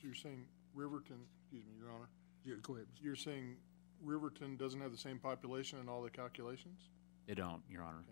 So you're saying Riverton, excuse me, Your Honor, Yeah, go ahead. you're saying Riverton doesn't have the same population in all the calculations? They don't, Your Honor.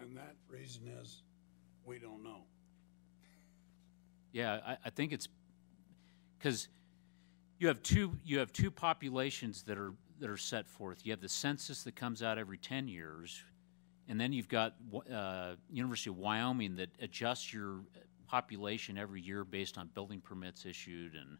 And that reason is, we don't know. Yeah, I, I think it's, because you have two, you have two populations that are, that are set forth. You have the census that comes out every ten years, and then you've got, uh, University of Wyoming that adjusts your population every year based on building permits issued, and,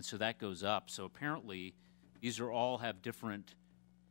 and so that goes up. So apparently, these are all have different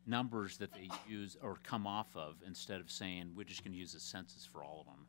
numbers that they use or come off of instead of saying we're just going to use the census for all of them.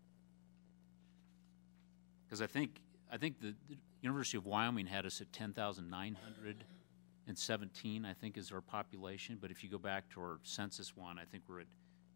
Because I think I think the, the, University of Wyoming had us at 10,917, I think, is our population. But if you go back to our census one, I think we're at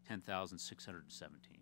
10,617.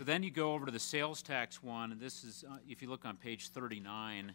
So then you go over to the sales tax one, and this is, uh, if you look on page thirty-nine,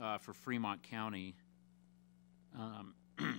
uh, for Fremont County. Um,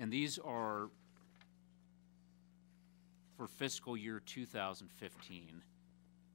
and these are for fiscal year two thousand fifteen.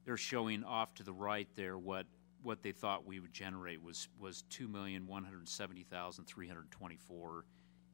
They're showing off to the right there what, what they thought we would generate was, was two million, one hundred seventy thousand, three hundred and twenty-four.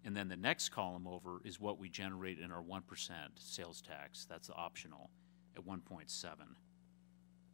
And then the next column over is what we generate in our one percent sales tax, that's optional, at one point seven.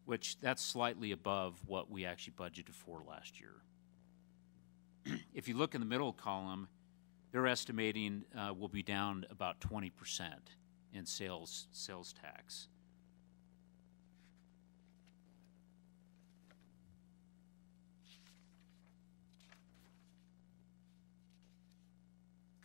Which, that's slightly above what we actually budgeted for last year. If you look in the middle column, they're estimating, uh, we'll be down about twenty percent in sales, sales tax.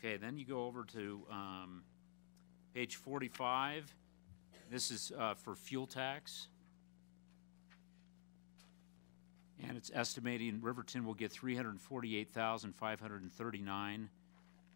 Okay, then you go over to um, page 45. This is uh, for fuel tax. And it's estimating Riverton will get 348,539.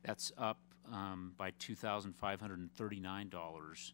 That's up um, by $2,539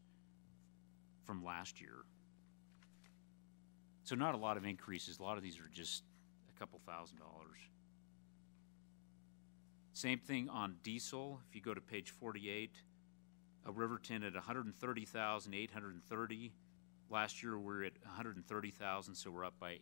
from last year. So not a lot of increases. A lot of these are just a couple thousand dollars. Same thing on diesel. If you go to page 48, a Riverton at 130,830. Last year we were at 130,000, so we're up by $830.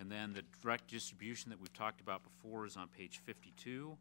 And then the direct distribution that we've talked about before is on page 52.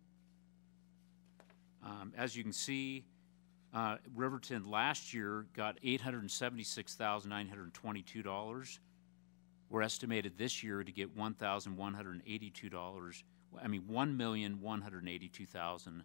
Um, as you can see, uh, Riverton last year got $876,922. We're estimated this year to get one thousand one hundred and eighty-two dollars, I mean, one million one hundred and eighty-two thousand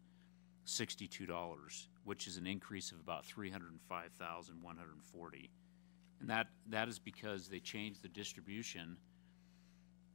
sixty-two dollars, which is an increase of about three hundred and five thousand one hundred and forty. And that, that is because they changed the distribution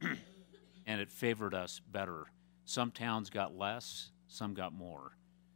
and it favored us better. Some towns got less, some got more.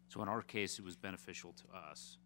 So in our case, it was beneficial to us.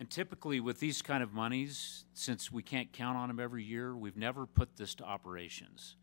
And typically with these kind of monies, since we can't count on them every year, we've never put this to operations.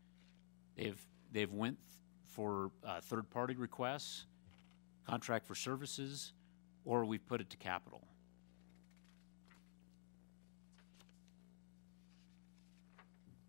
They've, they've went for, uh, third-party requests, contract for services, or we've put it to capital.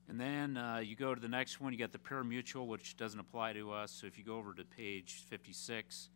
And then, uh, you go to the next one, you got the pari-mutuel, which doesn't apply to us, so if you go over to page fifty-six,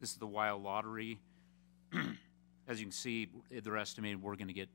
this is the wild lottery. As you can see, they're estimating we're get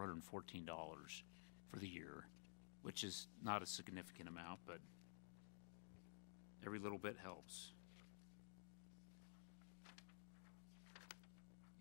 hundred and fourteen dollars for the year, which is not a significant amount, but Every little bit helps.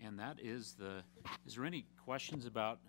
And that is the, is there any questions about,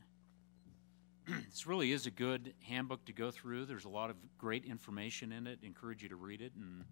this really is a good handbook to go through. There's a lot of great information in it. Encourage you to read it and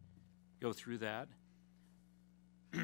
go through that.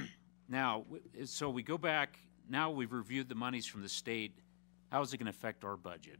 Now, so we go back, now we've reviewed the monies from the state. How is it going to affect our budget?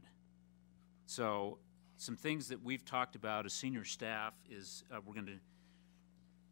So, some things that we've talked about as senior staff is uh, we're going to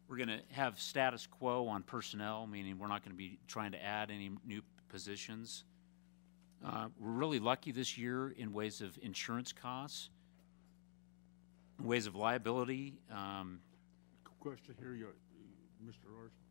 we're going to have status quo on personnel, meaning we're not going to be trying to add any new positions. Uh, we're really lucky this year in ways of insurance costs, ways of liability. Um, Question here, Mr. Larson?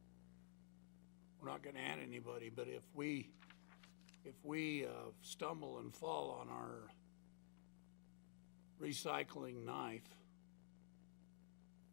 We're not gonna add anybody, but if we, if we uh, stumble and fall on our recycling knife,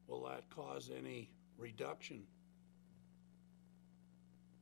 will that cause any reduction?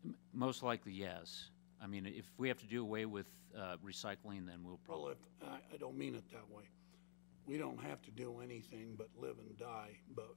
m- most likely, yes. I mean, if we have to do away with uh, recycling, then we'll Well, probably. if, I, I don't mean it that way. We don't have to do anything but live and die, but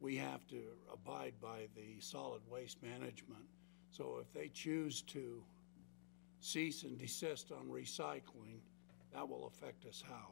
we have to abide by the solid waste management. So if they choose to cease and desist on recycling, that will affect us how?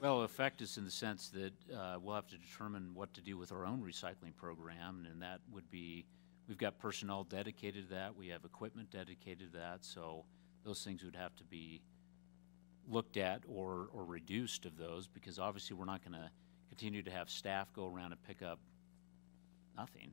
Well, affect us in the sense that uh, we'll have to determine what to do with our own recycling program, and that would be, we've got personnel dedicated to that, we have equipment dedicated to that, so those things would have to be looked at or, or reduced of those, because obviously we're not going to continue to have staff go around and pick up nothing.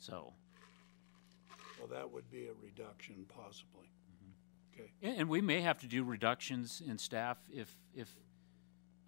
So, Well, that would be a reduction possibly. Mm-hmm. Okay, and, and we may have to do reductions in staff if, if,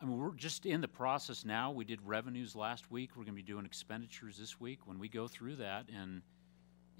I mean, we're just in the process now. We did revenues last week. We're gonna be doing expenditures this week. When we go through that and,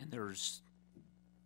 and there's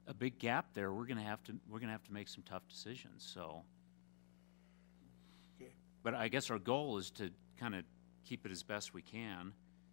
a big gap there, we're gonna have to, we're gonna have to make some tough decisions, so. Okay. But I guess our goal is to kind of keep it as best we can.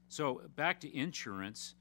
So back to insurance,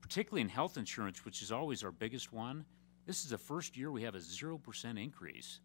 particularly in health insurance, which is always our biggest one. This is the first year we have a zero percent increase.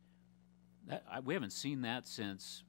That, I, we haven't seen that since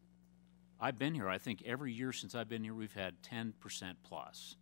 I've been here. I think every year since I've been here, we've had ten percent plus.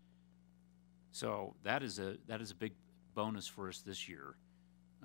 So that is a that is a big bonus for us this year.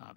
Um,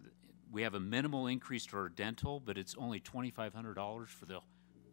we have a minimal increase to our dental, but it's only twenty five hundred dollars for the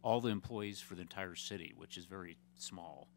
all the employees for the entire city, which is very small.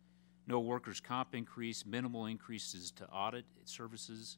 No workers' comp increase, minimal increases to audit services.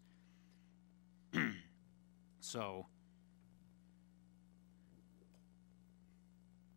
so,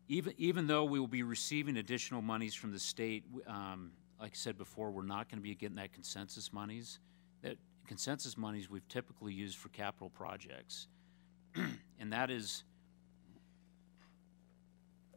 even, even though we will be receiving additional monies from the state, um, like I said before, we're not going to be getting that consensus monies. That consensus monies we've typically used for capital projects. and that is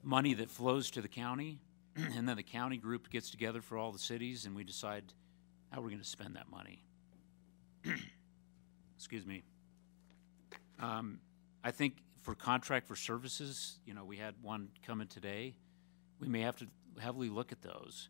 money that flows to the county, and then the county group gets together for all the cities, and we decide how we're going to spend that money. Excuse me. Um, I think for contract for services, you know, we had one coming today. We may have to heavily look at those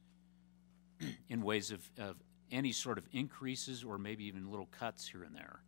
in ways of, of any sort of increases or maybe even little cuts here and there.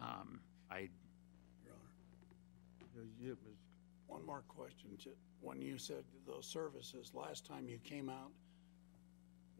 Um, I, Your Honor. One more question. Ju- When you said those services, last time you came out,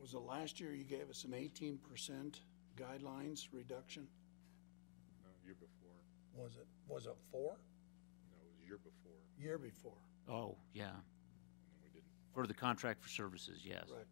was it last year you gave us an eighteen percent guidelines reduction? No, year before. Was it, was it four? No, it was year before, Year before, oh, yeah, and we didn't. for the contract for services, yes. correct.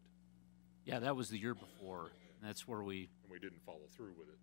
Yeah, that was the year before. That's where we, And we didn't follow through with it,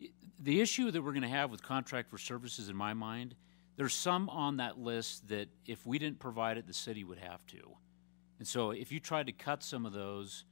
so. the issue that we're going to have with contract for services, in my mind, there's some on that list that if we didn't provide it, the city would have to. And so if you tried to cut some of those,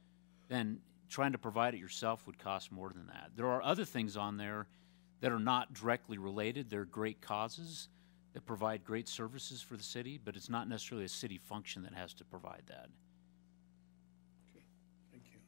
then trying to provide it yourself would cost more than that. There are other things on there that are not directly related. They're great causes that provide great services for the city, but it's not necessarily a city function that has to provide that. Okay, thank you,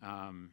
I'm sorry. Um,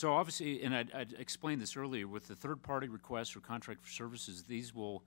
So obviously, and I'd, I'd explained this earlier, with the third-party requests for contract for services, these will,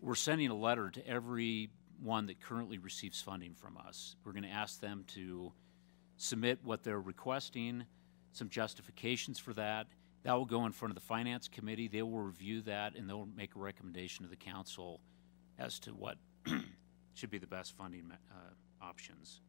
we're sending a letter to every one that currently receives funding from us. We're gonna ask them to submit what they're requesting, some justifications for that. That will go in front of the finance committee, they will review that, and they'll make a recommendation to the council as to what should be the best funding uh, options.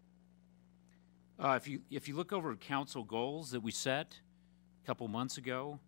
Uh, if you if you look over council goals that we set couple months ago,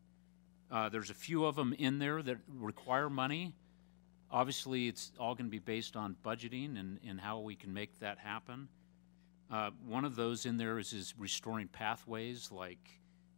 uh, there's a few of them in there that require money. Obviously, it's all going to be based on budgeting and, and how we can make that happen. Uh, one of those in there is, is restoring pathways like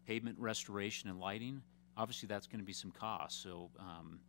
pavement restoration and lighting. Obviously, that's going to be some cost. So, um,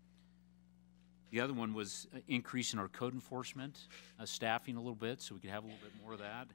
the other one was uh, increasing our code enforcement uh, staffing a little bit so we could have a little bit more of that,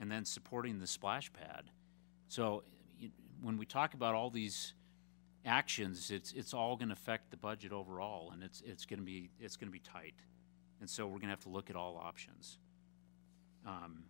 and then supporting the splash pad. So, when we talk about all these actions, it's it's all going to affect the budget overall, and it's it's going to be it's going to be tight, and so we're going to have to look at all options. Um,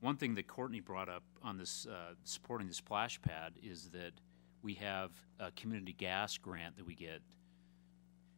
one thing that Courtney brought up on this uh, supporting the splash pad is that we have a community gas grant that we get.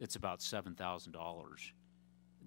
It's about seven thousand dollars.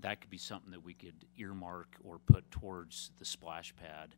That could be something that we could earmark or put towards the splash pad.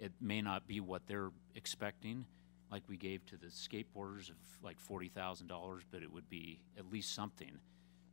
It may not be what they're expecting, like we gave to the skateboarders of like forty thousand dollars, but it would be at least something,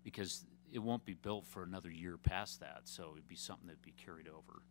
because it won't be built for another year past that, so it'd be something that'd be carried over.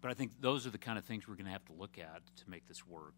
But I think those are the kind of things we're gonna have to look at to make this work.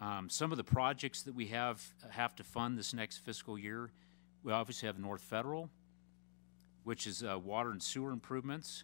Um, some of the projects that we have, have to fund this next fiscal year, we obviously have North Federal, which is, uh, water and sewer improvements,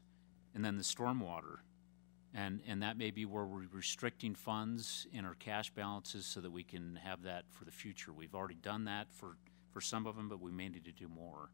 and then the stormwater. And, and that may be where we're restricting funds in our cash balances so that we can have that for the future. We've already done that for, for some of them, but we may need to do more.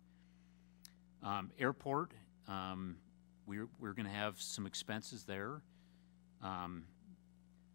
Um, airport, um, we're, we're gonna have some expenses there. Um,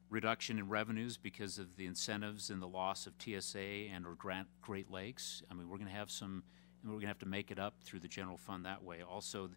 reduction in revenues because of the incentives and the loss of TSA and or Grant, Great Lakes. I mean, we're gonna have some, and we're gonna have to make it up through the general fund that way. Also,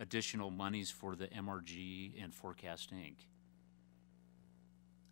additional monies for the MRG and Forecast Inc.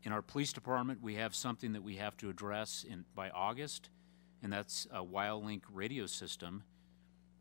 In our police department, we have something that we have to address in, by August, and that's a WyoLink radio system.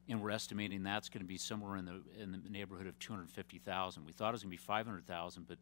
And we're estimating that's gonna be somewhere in the, in the neighborhood of two hundred and fifty thousand. We thought it was gonna be five hundred thousand, but,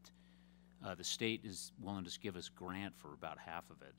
uh, the state is willing to give us grant for about half of it.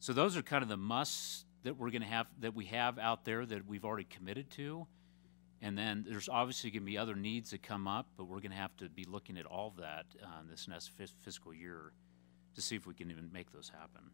So those are kind of the musts that we're gonna have, that we have out there that we've already committed to. And then there's obviously gonna be other needs that come up, but we're gonna have to be looking at all of that, uh, this next fis- fiscal year to see if we can even make those happen.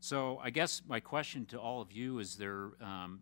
So I guess my question to all of you is there, um,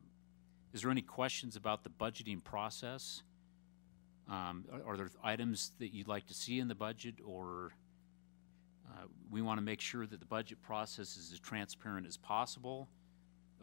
is there any questions about the budgeting process? Um, are, are there items that you'd like to see in the budget or, uh, we want to make sure that the budget process is as transparent as possible?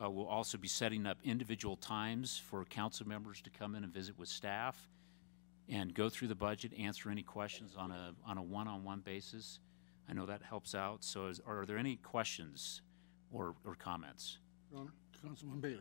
Uh, we'll also be setting up individual times for council members to come in and visit with staff and go through the budget, answer any questions on a, on a one-on-one basis. I know that helps out. So is, are there any questions or, or comments? Your Honor? Councilman Bailey.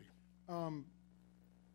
Um,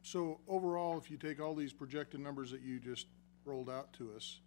so overall, if you take all these projected numbers that you just rolled out to us,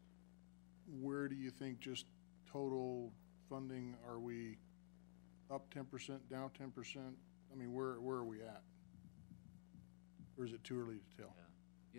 where do you think just total funding, are we up ten percent, down ten percent? I mean, where, where are we at? Or is it too early to tell?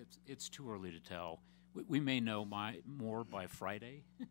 It's, it's too early to tell. We, we may know my, more by Friday.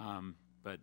Um, but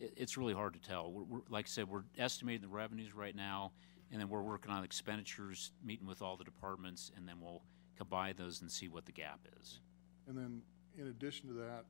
it, it's really hard to tell. We're, we're, like I said, we're estimating the revenues right now, and then we're working on expenditures, meeting with all the departments, and then we'll combine those and see what the gap is. And then, in addition to that,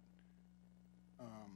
um,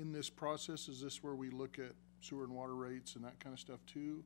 in this process, is this where we look at sewer and water rates and that kind of stuff too?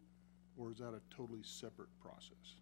Or is that a totally separate process?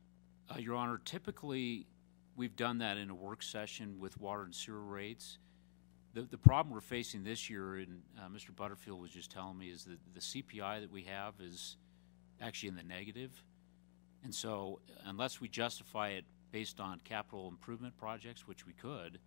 Uh, Your Honor, typically, we've done that in a work session with water and sewer rates. The, the problem we're facing this year, and uh, Mr. Butterfield was just telling me, is that the CPI that we have is actually in the negative. And so unless we justify it based on capital improvement projects, which we could,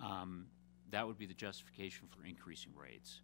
um, that would be the justification for increasing rates.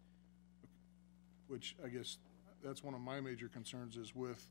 Which I guess, that's one of my major concerns is with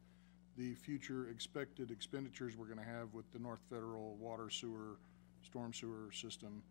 the future expected expenditures we're gonna have with the North Federal Water Sewer, Storm Sewer System.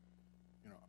You know,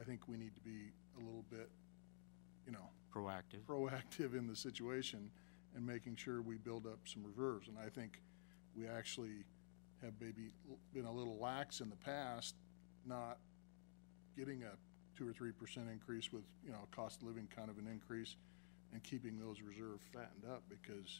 I think we need to be a little bit, you know, Proactive. proactive in the situation and making sure we build up some reserves. And I think we actually have maybe been a little lax in the past, not getting a two or three percent increase with, you know, cost of living kind of an increase and keeping those reserves fattened up because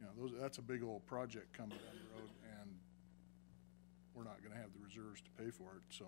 You know, those, that's a big old project coming down the road, and we're not gonna have the reserves to pay for it, so.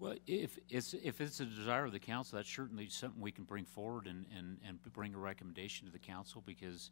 Well, if it's, if it's a desire of the council, that's certainly something we can bring forward and, and, and bring a recommendation to the council, because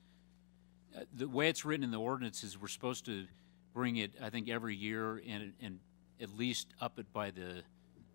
uh, the way it's written in the ordinance is we're supposed to bring it, I think, every year and, and at least up it by the,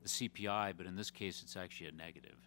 the CPI, but in this case, it's actually a negative.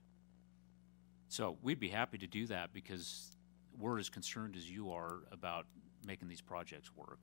So we'd be happy to do that, because we're as concerned as you are about making these projects work.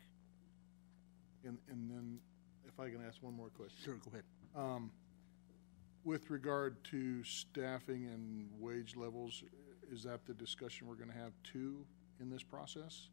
And, and then, if I can ask one more question. Sure, go ahead. Um, with regard to staffing and wage levels, is that the discussion we're gonna have too in this process?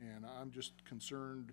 And I'm just concerned,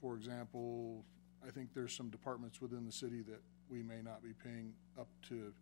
for example, I think there's some departments within the city that we may not be paying up to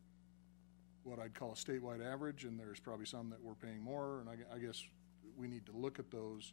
what I'd call a statewide average, and there's probably some that we're paying more, and I, I guess we need to look at those.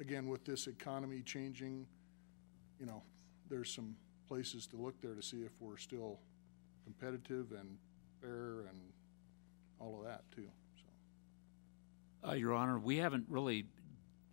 Again, with this economy changing, you know, there's some places to look there to see if we're still competitive and fair and all of that too, so. Uh, Your Honor, we haven't really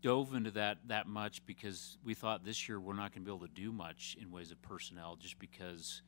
dove into that that much because we thought this year we're not going to be able to do much in ways of personnel, just because,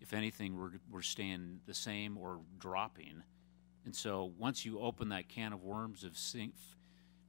if anything, we're we're staying the same or dropping. And so, once you open that can of worms of seeing,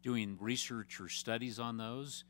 doing research or studies on those,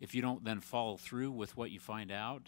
if you don't then follow through with what you find out,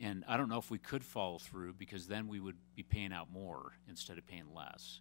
and I don't know if we could follow through because then we would be paying out more instead of paying less.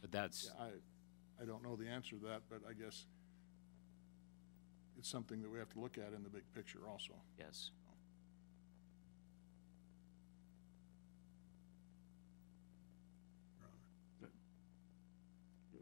But that's. Yeah, I, I don't know the answer to that, but I guess it's something that we have to look at in the big picture also. Yes.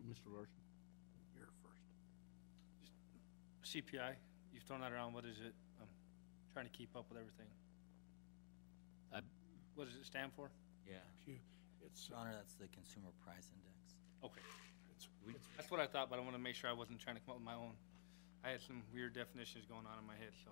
Mr. Larson? You're first. CPI, you've thrown that around, what is it? I'm trying to keep up with everything. I- What does it stand for? Yeah, It's, Your Honor, that's the Consumer Price Index. Okay. It's, That's what I thought, but I want to make sure I wasn't trying to come up with my own. I had some weird definitions going on in my head, so.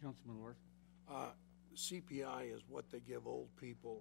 Councilman Larson? uh, CPI is what they give old people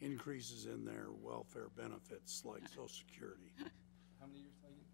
increases in their welfare benefits like social security. How many years till I get?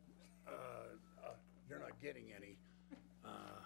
Uh, uh, you're not getting any. Uh,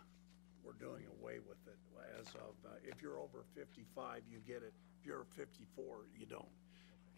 We're doing away with it as of, uh, if you're over fifty-five, you get it. If you're fifty-four, you don't.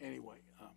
Anyway, um,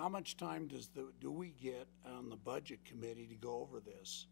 how much time does the, do we get on the budget committee to go over this?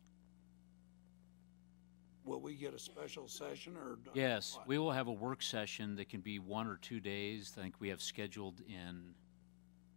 Will we get a special session or? d- Yes, what? we will have a work session that can be one or two days. I think we have scheduled in,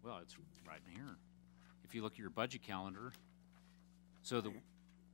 well, it's right in here. If you look at your budget calendar. So the,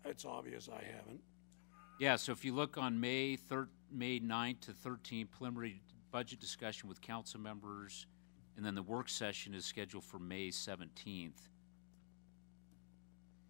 It's obvious I haven't. yeah, so if you look on May thir, May ninth to thirteenth, preliminary budget discussion with council members, and then the work session is scheduled for May seventeenth,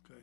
Okay.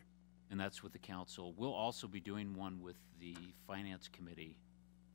and that's with the council. We'll also be doing one with the finance committee,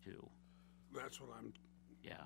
too. That's what I'm, Yeah.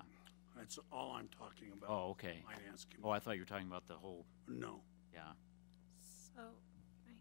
that's all I'm talking about. Oh, okay. Finance committee. Oh. I thought you were talking about the whole, No. yeah. So, sorry.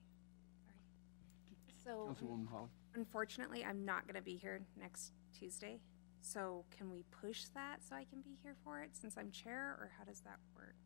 So, Councilwoman Hall? Unfortunately, I'm not going to be here next Tuesday. So can we push that so I can be here for it since I'm chair, or how does that work?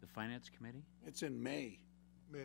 The finance committee? It's in May.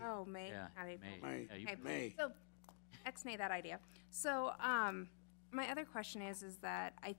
Oh, May, Yeah, not April. May. May. Yeah, you- Okay, May. So, ex-nay that idea. So, um, my other question is, is that I,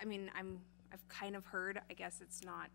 I mean, I'm, I've kind of heard, I guess it's not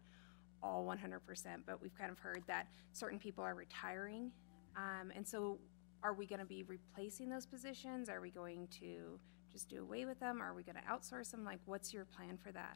all one hundred percent, but we've kind of heard that certain people are retiring. Um, and so are we gonna be replacing those positions? Are we going to just do away with them? Are we gonna outsource them? Like, what's your plan for that?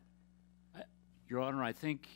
Your Honor, I think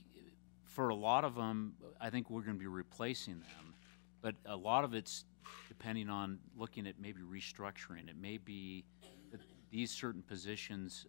for a lot of them, I think we're going to be replacing them. But a lot of it's depending on looking at maybe restructuring. It may be that these certain positions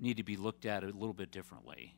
need to be looked at a little bit differently.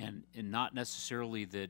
And, and not necessarily that,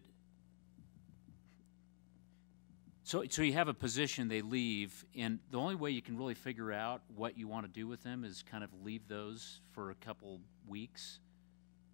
so, so you have a position, they leave, and the only way you can really figure out what you want to do with them is kind of leave those for a couple weeks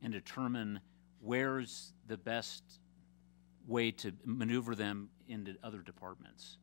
and determine where's the best way to maneuver them into other departments.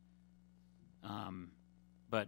Um, but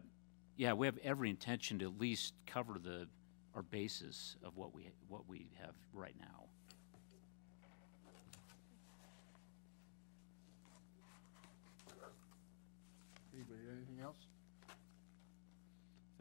yeah, we have every intention to at least cover the our basis of what we what we have right now.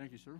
Thank you, sir.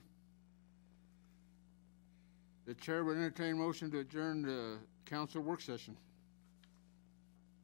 The chair would entertain motion to adjourn the council work session.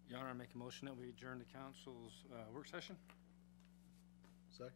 Your Honor, I make a motion that we adjourn the council's, uh, work session? Second.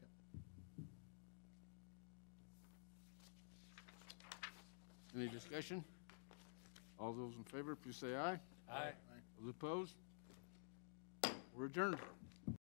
Any discussion? All those in favor, please say aye. Aye. Those opposed? We're adjourned.